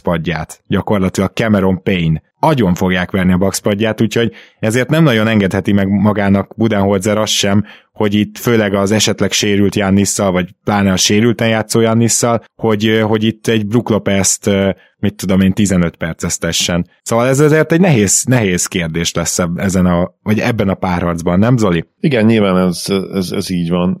padját. Gyakorlatilag Cameron Payne. Agyon fogják verni a Bucks padját, úgyhogy ezért nem nagyon engedheti meg magának Budenholzer azt sem, hogy itt főleg az esetleg sérült Jannisszal, vagy pláne a sérülten játszó Jannisszal, hogy, hogy itt egy Brook Lopez-t, mit tudom én, 15 percesztessen. Szóval ez azért egy nehéz, nehéz kérdés lesz ezen a, vagy ebben a párharcban, nem Zoli? Igen, nyilván ez, ez, ez így van,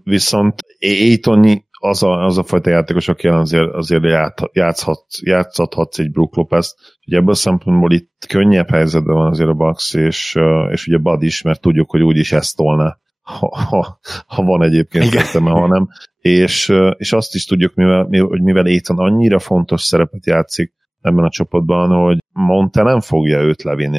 viszont Aiton az a, az a fajta játékos, aki azért, azért játszhat, játszhatsz egy Brook Lopez. Ugye ebből a szempontból itt könnyebb helyzetben van azért a Bucks, és, és ugye Bud is, mert tudjuk, hogy úgyis ezt tolna ha, ha, ha van egyébként értelme, ha nem. És, és azt is tudjuk, mivel, hogy mivel Ethan annyira fontos szerepet játszik ebben a csapatban, hogy Monte nem fogja őt levinni,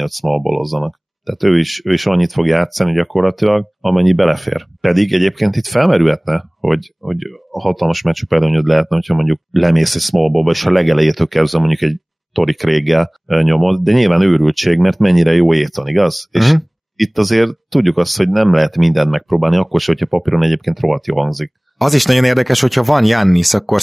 hogy small ballozzanak. Tehát ő is, ő is annyit fog játszani gyakorlatilag, amennyi belefér. Pedig egyébként itt felmerülhetne, hogy, hogy a hatalmas meccsük előnyöd lehetne, hogyha mondjuk lemész egy small és ha legelejétől kezdve mondjuk egy Tori Craig-gel nyomod, de nyilván őrültség, mert mennyire jó éton, igaz? Mm-hmm. És mhm itt azért tudjuk azt, hogy nem lehet mindent megpróbálni, akkor se, hogyha papíron egyébként rohadt jó hangzik. Az is nagyon érdekes, hogyha van Jannis, akkor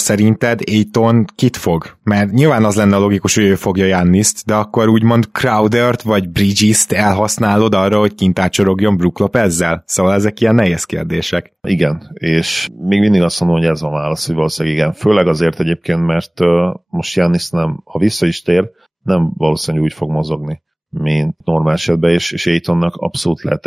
szerinted Aiton kit fog? Mert nyilván az lenne a logikus, hogy ő fogja Janniszt, de akkor úgymond Crowdert vagy Bridges-t elhasználod arra, hogy kint átsorogjon Brook Lopezzel? Szóval ezek ilyen nehéz kérdések. Igen, és még mindig azt mondom, hogy ez van válasz, hogy valószínűleg igen. Főleg azért egyébként, mert uh, most Jannis nem, ha vissza is tér, nem valószínűleg úgy fog mozogni mint normál esetben, és, és Aitonnak abszolút lehet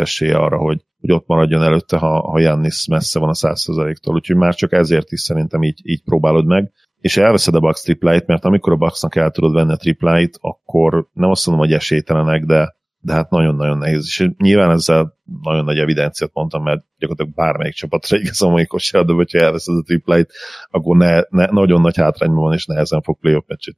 esélye arra, hogy, hogy ott maradjon előtte, ha, ha Jannis messze van a 100%-tól, úgyhogy már csak ezért is szerintem így, így próbálod meg. és elveszed a Bucks tripláit, mert amikor a Bucksnak el tudod venni a tripláit, akkor nem azt mondom, hogy esélytelenek, de de hát nagyon-nagyon nehéz. És nyilván ezzel nagyon nagy evidenciát mondtam, mert gyakorlatilag bármelyik csapatra igaz a mai kosárlabda, hogyha elveszed a tripláit, akkor ne, ne, nagyon nagy hátrányban van, és nehezen fog playoff meccset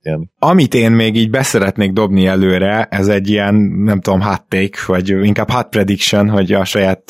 nyerni. Amit én még így beszeretnék dobni előre, ez egy ilyen, nem tudom, hot take, vagy inkább hot prediction, hogy a saját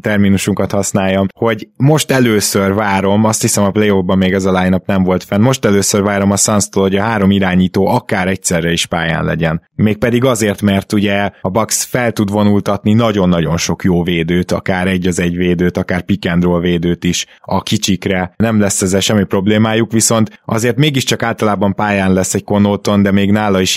terminusunkat használjam, hogy most először várom, azt hiszem a playoffban még ez a line nem volt fenn, most először várom a suns hogy a három irányító akár egyszerre is pályán legyen. Mégpedig azért, mert ugye a Bucks fel tud vonultatni nagyon-nagyon sok jó védőt, akár egy az egy védőt, akár pick and roll védőt is a kicsikre. Nem lesz ezzel semmi problémájuk, viszont azért mégiscsak általában pályán lesz egy Konoton, de még nála is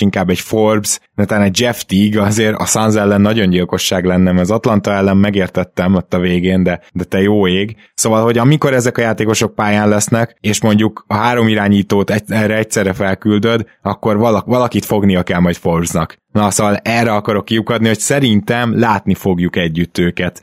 inkább egy Forbes, de talán egy Jeff Teague azért a Suns ellen nagyon gyilkosság lenne, az Atlanta ellen megértettem ott a végén, de, de te jó ég. Szóval, hogy amikor ezek a játékosok pályán lesznek, és mondjuk a három irányítót egy, erre egyszerre felküldöd, akkor valak, valakit fognia kell majd Forbesnak. Na, szóval erre akarok kiukadni, hogy szerintem látni fogjuk együtt őket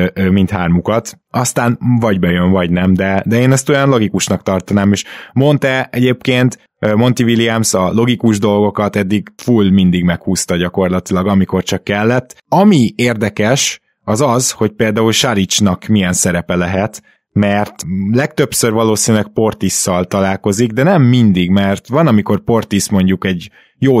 mindhármukat. Aztán vagy bejön, vagy nem, de, de én ezt olyan logikusnak tartanám, és mondta egyébként Monty Williams a logikus dolgokat eddig full mindig meghúzta gyakorlatilag, amikor csak kellett. Ami érdekes, az az, hogy például Saricsnak milyen szerepe lehet, mert legtöbbször valószínűleg Portisszal találkozik, de nem mindig, mert van, amikor Portis mondjuk egy jó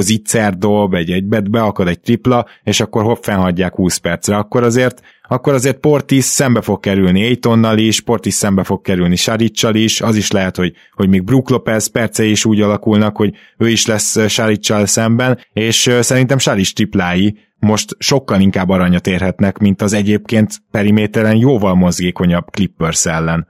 zicser dob, egy, egy beakad egy tripla, és akkor hopp fennhagyják 20 percre, akkor azért akkor azért Portis szembe fog kerülni Aitonnal is, Portis szembe fog kerülni Saricsal is, az is lehet, hogy, hogy még Brook Lopez percei is úgy alakulnak, hogy ő is lesz Saricsal szemben, és szerintem Saric triplái most sokkal inkább aranyat érhetnek, mint az egyébként periméteren jóval mozgékonyabb Clippers ellen.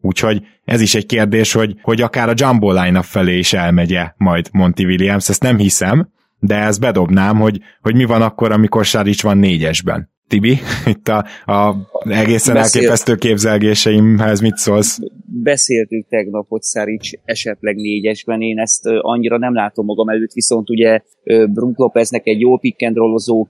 Úgyhogy ez is egy kérdés, hogy, hogy akár a Jumbo line felé is elmegye majd Monty Williams, ezt nem hiszem, de ezt bedobnám, hogy, hogy mi van akkor, amikor Saric van négyesben. Tibi, itt a, a egészen Beszél... elképesztő képzelgéseimhez mit szólsz? Beszéltünk tegnap, hogy Szarics esetleg négyesben, én ezt annyira nem látom magam előtt, viszont ugye Brook Lopeznek egy jó pickendrollozó,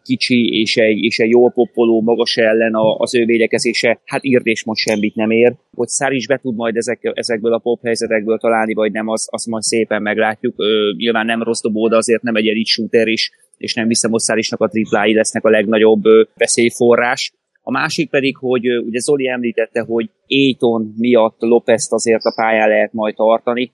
kicsi és egy, és egy jó poppoló magas ellen az ő védekezése, hát írd és most semmit nem ér. Hogy Szarics be tud majd ezek, ezekből a pop helyzetekből találni, vagy nem, az, azt majd szépen meglátjuk. Nyilván nem rossz dobó, de azért nem egy elit shooter is és nem hiszem, hogy Szárisnak a triplái lesznek a legnagyobb veszélyforrás. A másik pedig, hogy ugye Zoli említette, hogy Aiton miatt Lopez-t azért a pályán lehet majd tartani.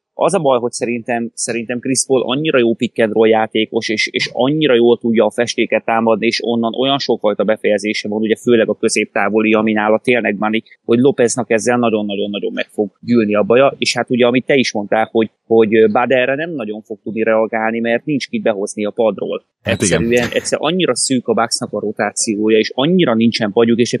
Az a baj, hogy szerintem, szerintem Chris Paul annyira jó pick and roll játékos, és, és annyira jól tudja a festéket támadni, és onnan olyan sokfajta befejezése van, ugye főleg a középtávoli, ami nála tényleg van, hogy Lopeznak ezzel nagyon-nagyon-nagyon meg fog gyűlni a baja, és hát ugye amit te is mondtál, hogy hogy Baderre nem nagyon fog tudni reagálni, mert nincs kit behozni a padról. Hát Egyszerűen, egyszer annyira szűk a Bucksnak a rotációja, és annyira nincsen padjuk, és egy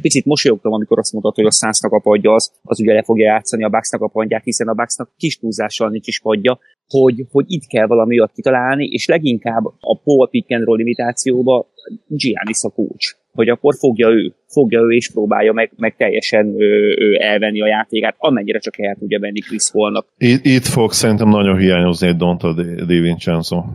picit mosolyogtam, amikor azt mondtad, hogy a Sunsnak a padja az, az ugye le fogja játszani a Bucksnak a padját, hiszen a Bucksnak kis túlzással nincs is padja, hogy, hogy itt kell valami olyat kitalálni, és leginkább a Paul pick and roll limitációba Giannis a coach hogy akkor fogja ő, fogja ő és próbálja meg, meg teljesen ő, ő elvenni a játékát, amennyire csak el tudja venni Chris Paulnak. Itt, itt fog szerintem nagyon hiányozni egy Donta Di Vincenzo.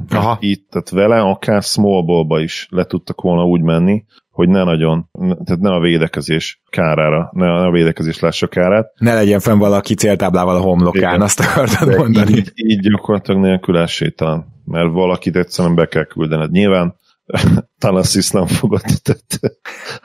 Aha. Itt, tehát vele akár small is le tudtak volna úgy menni, hogy ne nagyon, tehát ne a védekezés kárára, ne a védekezés lássa kárát. Ne legyen fenn valaki céltáblával a homlokán, Igen. azt akartad De mondani. Így, így gyakorlatilag nélkül esélytelen, mert valakit egyszerűen be kell küldened. Nyilván Tanassis nem fogadott,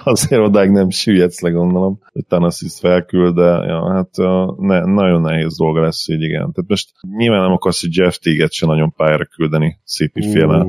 azért odáig nem süllyedsz le, gondolom, hogy Tanassis felküld, de ja, hát ne, nagyon nehéz dolga lesz így, igen. Tehát most nyilván nem akarsz, hogy Jeff Teaget se nagyon pályára küldeni szép féle,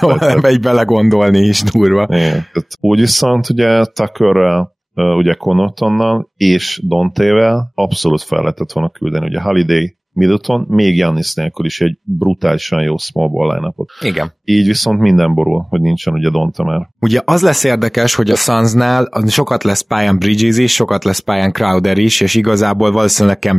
uh, így belegondolni is durva. Igen, tehát úgy viszont ugye Tuckerrel ugye Connaughtonnal és Dontével abszolút fel lehetett volna küldeni. Ugye Holiday Middleton, még Jannis nélkül is egy brutálisan jó small ball line Igen. Így viszont minden borul, hogy nincsen ugye Donta már. Ugye az lesz érdekes, hogy a Sunsnál sokat lesz pályán Bridges is, sokat lesz pályán Crowder is, és igazából valószínűleg Cam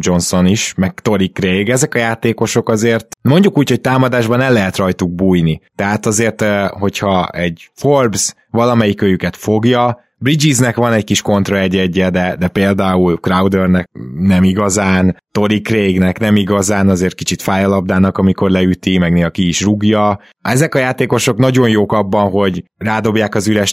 Johnson is, meg Tori Craig. Ezek a játékosok azért mondjuk úgy, hogy támadásban el lehet rajtuk bújni. Tehát azért, eh, hogyha egy Forbes valamelyik őjüket fogja, Bridgesnek van egy kis kontra egy egye, de, de például Crowdernek nem igazán, Tori Craignek nem igazán, azért kicsit fáj a labdának, amikor leüti, meg néha ki is rúgja. Ezek a játékosok nagyon jók abban, hogy rádobják az üres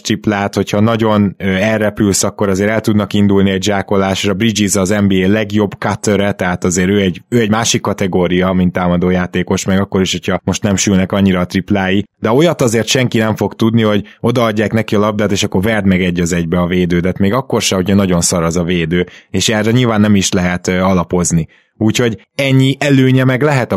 triplát, hogyha nagyon elrepülsz, akkor azért el tudnak indulni egy zsákolásra. Bridges az NBA legjobb cuttere, tehát azért ő egy, ő egy másik kategória, mint támadó játékos, meg akkor is, hogyha most nem sülnek annyira a triplái. De olyat azért senki nem fog tudni, hogy odaadják neki a labdát, és akkor verd meg egy az egybe a védődet, még akkor se, hogyha nagyon szar az a védő, és erre nyilván nem is lehet alapozni. Úgyhogy ennyi előnye meg lehet a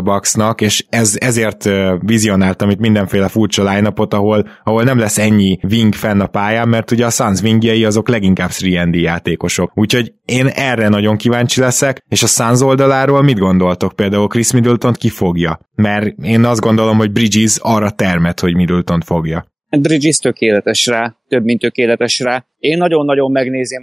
Bucksnak, és ez, ezért vizionáltam itt mindenféle furcsa line ahol, ahol nem lesz ennyi wing fenn a pályán, mert ugye a Suns wingjei azok leginkább 3 játékosok. Úgyhogy én erre nagyon kíváncsi leszek, és a Suns oldaláról mit gondoltok? Például Chris Middleton ki fogja? Mert én azt gondolom, hogy Bridges arra termet, hogy Middleton fogja. Bridges tökéletes rá, több mint tökéletes rá. Én nagyon-nagyon megnézem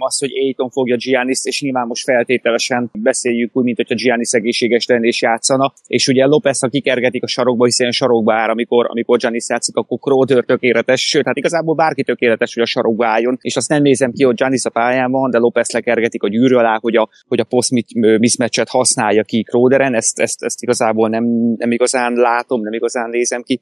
azt, hogy Aiton fogja Giannis, és nyilván most feltételesen beszéljük úgy, mint hogyha Giannis egészséges lenne és játszana. És ugye Lopez, ha kikergetik a sarokba, hiszen sarokba áll, amikor, amikor Giannis játszik, akkor Crowder tökéletes, sőt, hát igazából bárki tökéletes, hogy a sarokba álljon. És azt nem nézem ki, hogy Giannis a pályán van, de Lopez lekergetik a gyűrű alá, hogy a, hogy a post mismatchet használja ki Crowderen, ezt, ezt, ezt igazából nem, nem igazán látom, nem igazán nézem ki.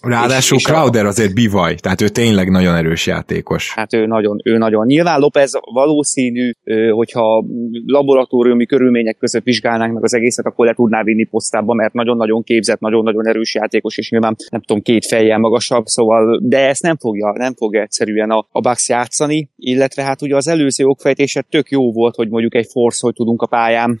Ráadásul és, és Crowder azért bivaj, tehát ő tényleg nagyon erős játékos. Hát ő nagyon, ő nagyon. Nyilván Lopez valószínű, hogyha laboratóriumi körülmények között vizsgálnánk meg az egészet, akkor le tudná vinni posztába, mert nagyon-nagyon képzett, nagyon-nagyon erős játékos, és nyilván nem tudom, két fejjel magasabb, szóval, de ezt nem fogja, nem fogja egyszerűen a, a Bucks játszani, illetve hát ugye az előző okfejtése tök jó volt, hogy mondjuk egy force, hogy tudunk a pályán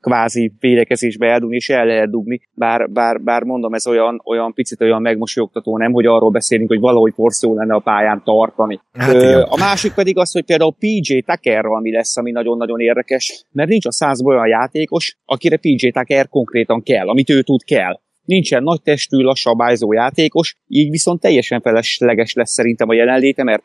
kvázi védekezésbe eldugni, és el lehet dugni, bár, bár, bár mondom, ez olyan, olyan picit olyan megmosolyogtató, nem, hogy arról beszélünk, hogy valahogy forszó lenne a pályán tartani. Hát, Ö, a másik pedig az, hogy például PJ Tuckerral mi lesz, ami nagyon-nagyon érdekes, mert nincs a százból olyan játékos, akire PJ Tucker konkrétan kell, amit ő tud kell. Nincsen nagy testű, lassabályzó játékos, így viszont teljesen felesleges lesz szerintem a jelenléte, mert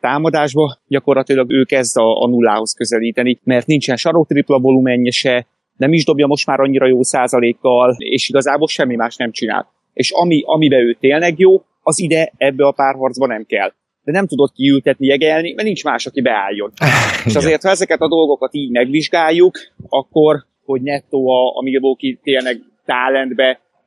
támadásba gyakorlatilag ő kezd a, a nullához közelíteni, mert nincsen saroktripla volumenje se, nem is dobja most már annyira jó százalékkal, és igazából semmi más nem csinál. És ami, amiben ő tényleg jó, az ide ebbe a párharcba nem kell. De nem tudod kiültetni, jegelni, mert nincs más, aki beálljon. és azért, ha ezeket a dolgokat így megvizsgáljuk, akkor, hogy nettó a, a Milwaukee tényleg talentbe,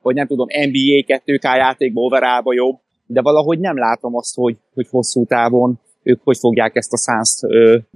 vagy nem tudom, NBA 2K játékba, overába jobb, de valahogy nem látom azt, hogy, hogy hosszú távon ők hogy fogják ezt a szánzt,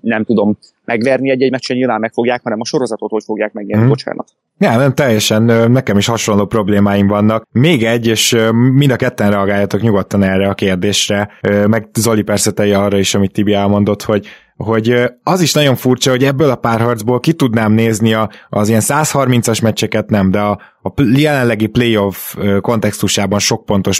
nem tudom, megverni egy-egy meccsen, nyilván meg fogják, hanem a sorozatot hogy fogják megnyerni, hmm. bocsánat. Ja, nem, teljesen, nekem is hasonló problémáim vannak. Még egy, és mind a ketten reagáljatok nyugodtan erre a kérdésre, meg Zoli persze telje arra is, amit Tibi elmondott, hogy hogy az is nagyon furcsa, hogy ebből a párharcból ki tudnám nézni a, az ilyen 130-as meccseket nem, de a, a jelenlegi playoff kontextusában sok pontos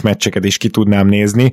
meccseket is ki tudnám nézni,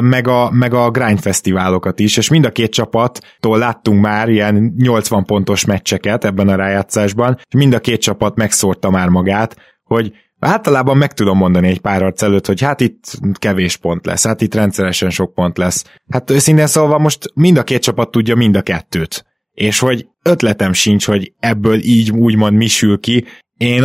meg a, meg a grind fesztiválokat is, és mind a két csapattól láttunk már ilyen 80 pontos meccseket ebben a rájátszásban, és mind a két csapat megszórta már magát, hogy Általában meg tudom mondani egy pár arc előtt, hogy hát itt kevés pont lesz, hát itt rendszeresen sok pont lesz. Hát őszintén szóval most mind a két csapat tudja mind a kettőt. És hogy ötletem sincs, hogy ebből így úgymond mi sül ki, én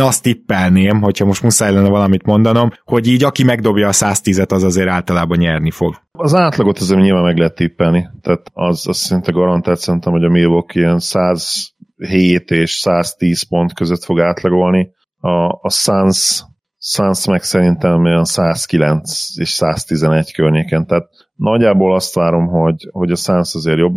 azt tippelném, hogyha most muszáj lenne valamit mondanom, hogy így aki megdobja a 110-et, az azért általában nyerni fog. Az átlagot azért nyilván meg lehet tippelni. Tehát az, az szinte garantált szerintem, hogy a Milwaukee ilyen 107 és 110 pont között fog átlagolni. A, a Suns Suns meg szerintem olyan 109 és 111 környéken, tehát Nagyjából azt várom, hogy, hogy a Suns azért jobb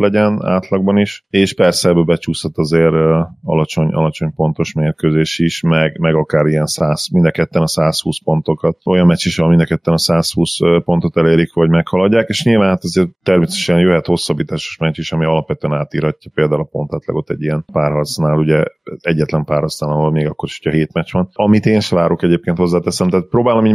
legyen átlagban is, és persze ebből becsúszhat azért alacsony, alacsony pontos mérkőzés is, meg, meg akár ilyen 100, mind a ketten a 120 pontokat. Olyan meccs is, ahol mind a ketten a 120 pontot elérik, vagy meghaladják, és nyilván hát azért természetesen jöhet hosszabbításos meccs is, ami alapvetően átírhatja például a pontátlagot egy ilyen párharcnál, ugye egyetlen párharcnál, ahol még akkor is, hogyha hét meccs van. Amit én sem várok egyébként hozzáteszem, tehát próbálom így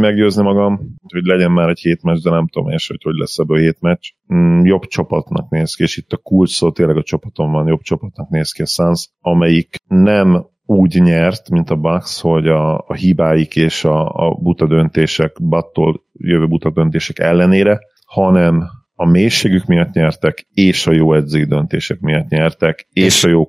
meggyőzni magam, hogy legyen már egy hét meccs, de nem tudom és hogy hogy lesz ebből hét meccs, mm, jobb csapatnak néz ki, és itt a kulcs szó tényleg a csapaton van, jobb csapatnak néz ki a Suns, amelyik nem úgy nyert, mint a Bucks, hogy a, a hibáik és a, a buta döntések, battól jövő buta döntések ellenére, hanem a mélységük miatt nyertek, és a jó edzői döntések miatt nyertek, és, és a jó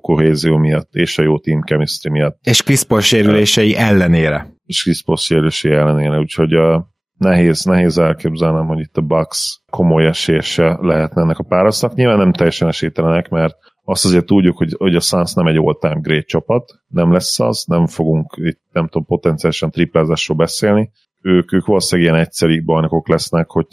kohézió miatt, és a jó team chemistry miatt. És Chris Paul sérülései ellenére. És Chris Paul sérülései ellenére, úgyhogy a, nehéz, nehéz elképzelnem, hogy itt a Bucks komoly esése lehetne ennek a párasznak. Nyilván nem teljesen esélytelenek, mert azt azért tudjuk, hogy, hogy a Suns nem egy all-time great csapat, nem lesz az, nem fogunk itt, nem tudom, potenciálisan triplázásról beszélni, ők, ők valószínűleg ilyen egyszerű bajnokok lesznek, hogy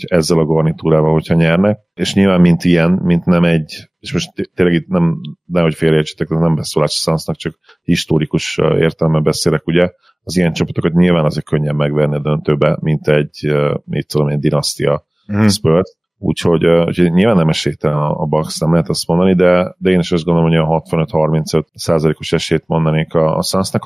ezzel a garnitúrával, hogyha nyernek, és nyilván mint ilyen, mint nem egy, és most tényleg itt nem, nehogy félreértsetek, nem beszólás Sunsnak, csak historikus értelme beszélek, ugye, az ilyen csapatokat nyilván azért könnyen megverni a döntőbe, mint egy, mit tudom, egy dinasztia mm. Spurs. Úgyhogy, úgyhogy nyilván nem esélytelen a, a Bucks, nem lehet azt mondani, de, de én is azt gondolom, hogy a 65-35 százalékos esélyt mondanék a, a Sunsnak,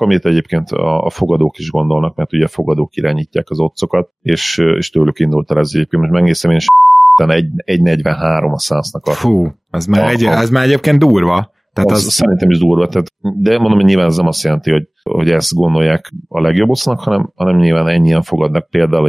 amit egyébként a, a fogadók is gondolnak, mert ugye a fogadók irányítják az otcokat, és, és tőlük indult el ez egyébként. Most megnézem én is 1.43 a Sunsnak. A, Fú, az már, a, egy, az már egyébként durva. Tehát az, az, szerintem is durva, tehát, de mondom, hogy nyilván ez nem azt jelenti, hogy, hogy ezt gondolják a legjobb osznak, hanem, hanem nyilván ennyien fogadnak például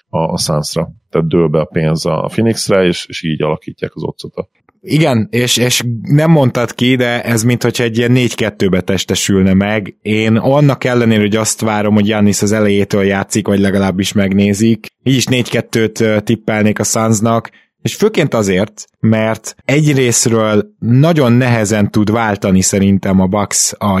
a, a Sunsra. Tehát dől be a pénz a Phoenixre, és, és így alakítják az otcot. Igen, és, és nem mondtad ki, de ez mintha egy ilyen 4-2-be testesülne meg. Én annak ellenére, hogy azt várom, hogy Jannis az elejétől játszik, vagy legalábbis megnézik, így is 4-2-t tippelnék a Sunsnak, és főként azért, mert egyrésztről nagyon nehezen tud váltani szerintem a Bucks a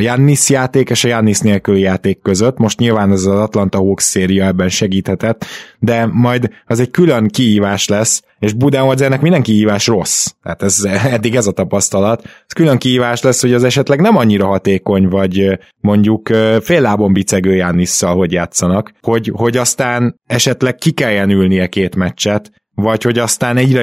Jannis játék és a Jannis nélküli játék között. Most nyilván ez az Atlanta Hawks széria ebben segíthetett, de majd az egy külön kihívás lesz, és Budenholzernek minden kihívás rossz. Tehát ez, eddig ez a tapasztalat. Ez külön kihívás lesz, hogy az esetleg nem annyira hatékony, vagy mondjuk fél lábon bicegő Jannisszal, hogy játszanak, hogy, hogy aztán esetleg ki kelljen ülnie két meccset, vagy hogy aztán egyre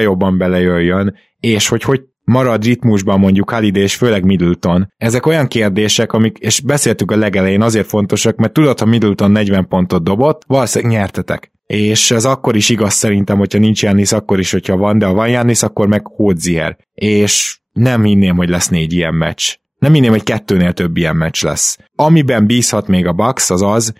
jobban belejöjjön, és hogy hogy marad ritmusban mondjuk Halide és főleg Middleton. Ezek olyan kérdések, amik, és beszéltük a legelején, azért fontosak, mert tudod, ha Middleton 40 pontot dobott, valószínűleg nyertetek. És ez akkor is igaz szerintem, hogyha nincs Jannis, akkor is, hogyha van, de ha van Jannis, akkor meg Hódzier. És nem hinném, hogy lesz négy ilyen meccs. Nem hinném, hogy kettőnél több ilyen meccs lesz. Amiben bízhat még a Bucks az az,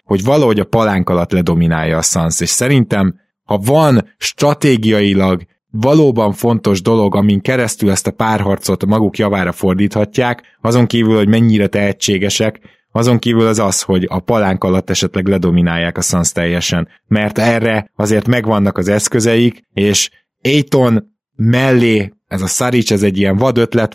hogy valahogy a palánk alatt ledominálja a Suns, és szerintem ha van stratégiailag valóban fontos dolog, amin keresztül ezt a párharcot maguk javára fordíthatják, azon kívül, hogy mennyire tehetségesek, azon kívül az az, hogy a palánk alatt esetleg ledominálják a Suns teljesen, mert erre azért megvannak az eszközeik, és Aiton mellé ez a Saric, ez egy ilyen vad ötlet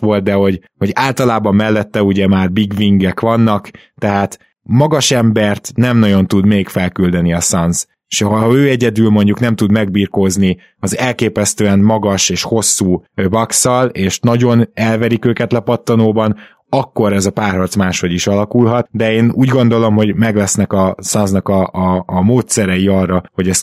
volt, de hogy, hogy általában mellette ugye már big wingek vannak, tehát magas embert nem nagyon tud még felküldeni a Suns és ha ő egyedül mondjuk nem tud megbirkózni az elképesztően magas és hosszú bakszal, és nagyon elverik őket lepattanóban, akkor ez a párharc máshogy is alakulhat, de én úgy gondolom, hogy meg lesznek a száznak a, a, a módszerei arra, hogy ezt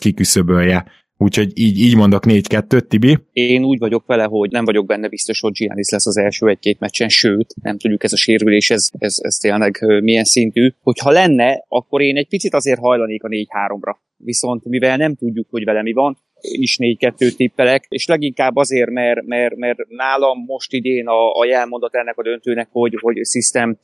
kiküszöbölje. Úgyhogy így, így mondok 4-2 Tibi. Én úgy vagyok vele, hogy nem vagyok benne biztos, hogy Giannis lesz az első egy-két meccsen, sőt, nem tudjuk ez a sérülés, ez, ez, ez tényleg milyen szintű. Hogyha lenne, akkor én egy picit azért hajlanék a 4-3-ra. Viszont mivel nem tudjuk, hogy vele mi van, én is 4-2 tippelek, és leginkább azért, mert, mert, mert nálam most idén a, a jelmondat ennek a döntőnek, hogy, hogy system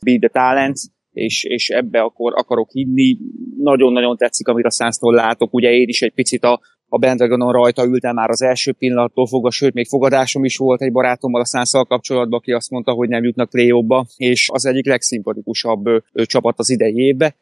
beat the talents, és, és ebbe akkor akarok hinni. Nagyon-nagyon tetszik, amit a száztól látok. Ugye én is egy picit a, a Bandwagonon rajta ültem már az első pillanattól fogva, sőt, még fogadásom is volt egy barátommal a szánszal kapcsolatban, aki azt mondta, hogy nem jutnak play és az egyik legszimpatikusabb csapat az idei évbe.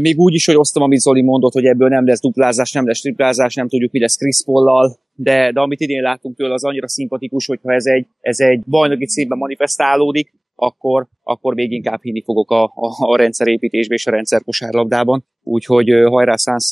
Még úgy is, hogy osztom, amit Zoli mondott, hogy ebből nem lesz duplázás, nem lesz triplázás, nem tudjuk, mi lesz Chris Paul-lal, de, de amit idén láttunk tőle, az annyira szimpatikus, hogyha ez egy, ez egy bajnoki címben manifestálódik, akkor, akkor még inkább hinni fogok a, a, a rendszerépítésbe és a rendszer kosárlabdában. Úgyhogy hajrá szánsz,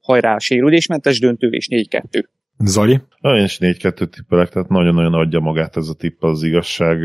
hajrá sérülésmentes döntő és 4-2. Zoli? Én is 4-2 tippelek, tehát nagyon-nagyon adja magát ez a tipp az igazság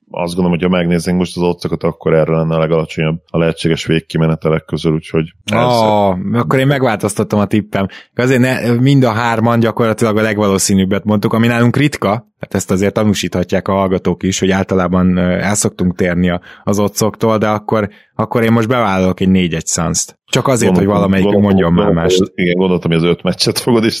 azt gondolom, hogy ha megnézzünk most az otcokat, akkor erre lenne a legalacsonyabb a lehetséges végkimenetelek közül, úgyhogy... Oh, akkor én megváltoztattam a tippem. Azért ne, mind a hárman gyakorlatilag a legvalószínűbbet mondtuk, ami nálunk ritka, hát ezt azért tanúsíthatják a hallgatók is, hogy általában el szoktunk térni az otcoktól, de akkor, akkor én most bevállalok egy 4-1 szanszt. Csak azért, gondoltam, hogy valamelyik mondjon már mást. Igen, gondoltam, hogy az öt meccset fogod, és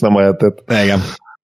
nem a hetet. Igen.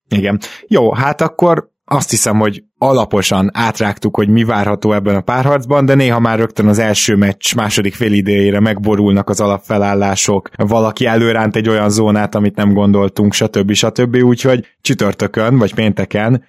Igen. Jó, hát akkor azt hiszem, hogy alaposan átrágtuk, hogy mi várható ebben a párharcban, de néha már rögtön az első meccs második fél idejére megborulnak az alapfelállások, valaki előránt egy olyan zónát, amit nem gondoltunk, stb. stb. Úgyhogy csütörtökön vagy pénteken,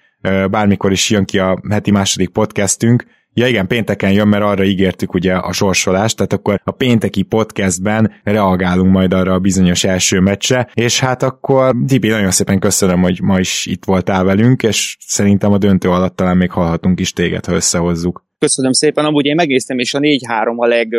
bármikor is jön ki a heti második podcastünk, Ja igen, pénteken jön, mert arra ígértük ugye a sorsolást, tehát akkor a pénteki podcastben reagálunk majd arra a bizonyos első meccse, és hát akkor Dibi, nagyon szépen köszönöm, hogy ma is itt voltál velünk, és szerintem a döntő alatt talán még hallhatunk is téged, ha összehozzuk. Köszönöm szépen, amúgy én megnéztem, és a 4-3 a leg,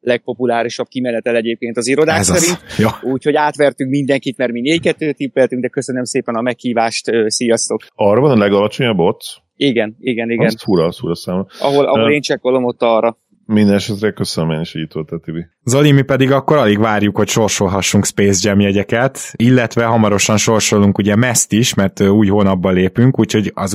legpopulárisabb kimenetel egyébként az irodák Ez szerint. az. Ja. Úgyhogy átvertünk mindenkit, mert mi 4-2 tippeltünk, de köszönöm szépen a meghívást, sziasztok! Arra van a legalacsonyabb ott? Igen, igen, igen. Az fura, az fura számra. Ahol, ahol Ö, én csekkolom, ott arra. Minden esetre köszönöm én is, hogy itt voltál, Tibi. Zoli, mi pedig akkor alig várjuk, hogy sorsolhassunk Space Jam jegyeket, illetve hamarosan sorsolunk ugye meszt is, mert új hónapban lépünk, úgyhogy az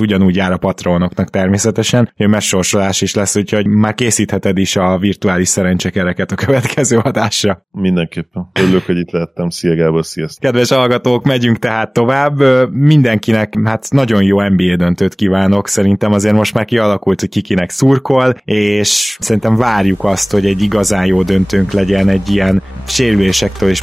ugyanúgy jár a patronoknak természetesen, hogy mes sorsolás is lesz, úgyhogy már készítheted is a virtuális szerencsekereket a következő adásra. Mindenképpen. Örülök, hogy itt lehettem. Szia Gábor, sziasztok. Kedves hallgatók, megyünk tehát tovább. Mindenkinek hát nagyon jó NBA döntőt kívánok. Szerintem azért most már kialakult, hogy kikinek szurkol, és szerintem várjuk azt, hogy egy igazán jó döntőnk legyen egy ilyen sérülésektől és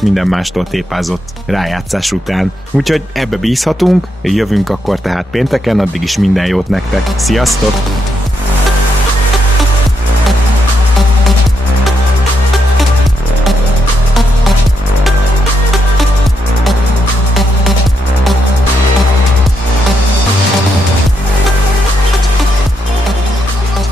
minden mástól tépázott rájátszás után. Úgyhogy ebbe bízhatunk, jövünk akkor tehát pénteken, addig is minden jót nektek. Sziasztok!